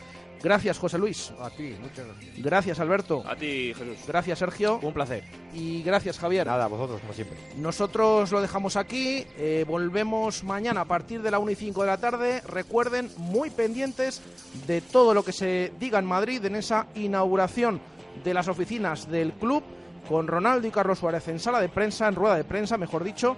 Gracias, José Luis. A ti, muchas gracias. Gracias, Alberto. A ti, Jesús. Gracias, Sergio. Un placer. Y gracias, Javier. Nada, vosotros, como siempre. Nosotros lo dejamos aquí, eh, volvemos mañana a partir de la 1 y 5 de la tarde. Recuerden, muy pendientes de todo lo que se diga en Madrid en esa inauguración de las oficinas del club con Ronaldo y Carlos Suárez en sala de prensa, en rueda de prensa, mejor dicho,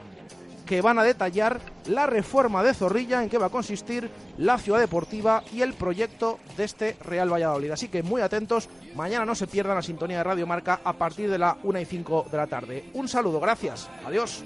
que van a detallar la reforma de Zorrilla, en qué va a consistir la ciudad deportiva y el proyecto de este Real Valladolid. Así que muy atentos, mañana no se pierdan la sintonía de Radio Marca a partir de la 1 y 5 de la tarde. Un saludo, gracias, adiós.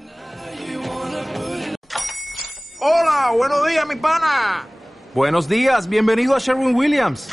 Hola, buenos días, mi pana. Buenos días, bienvenido a Sherwin Williams.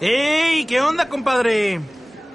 ¡Ey! ¿Qué onda, compadre?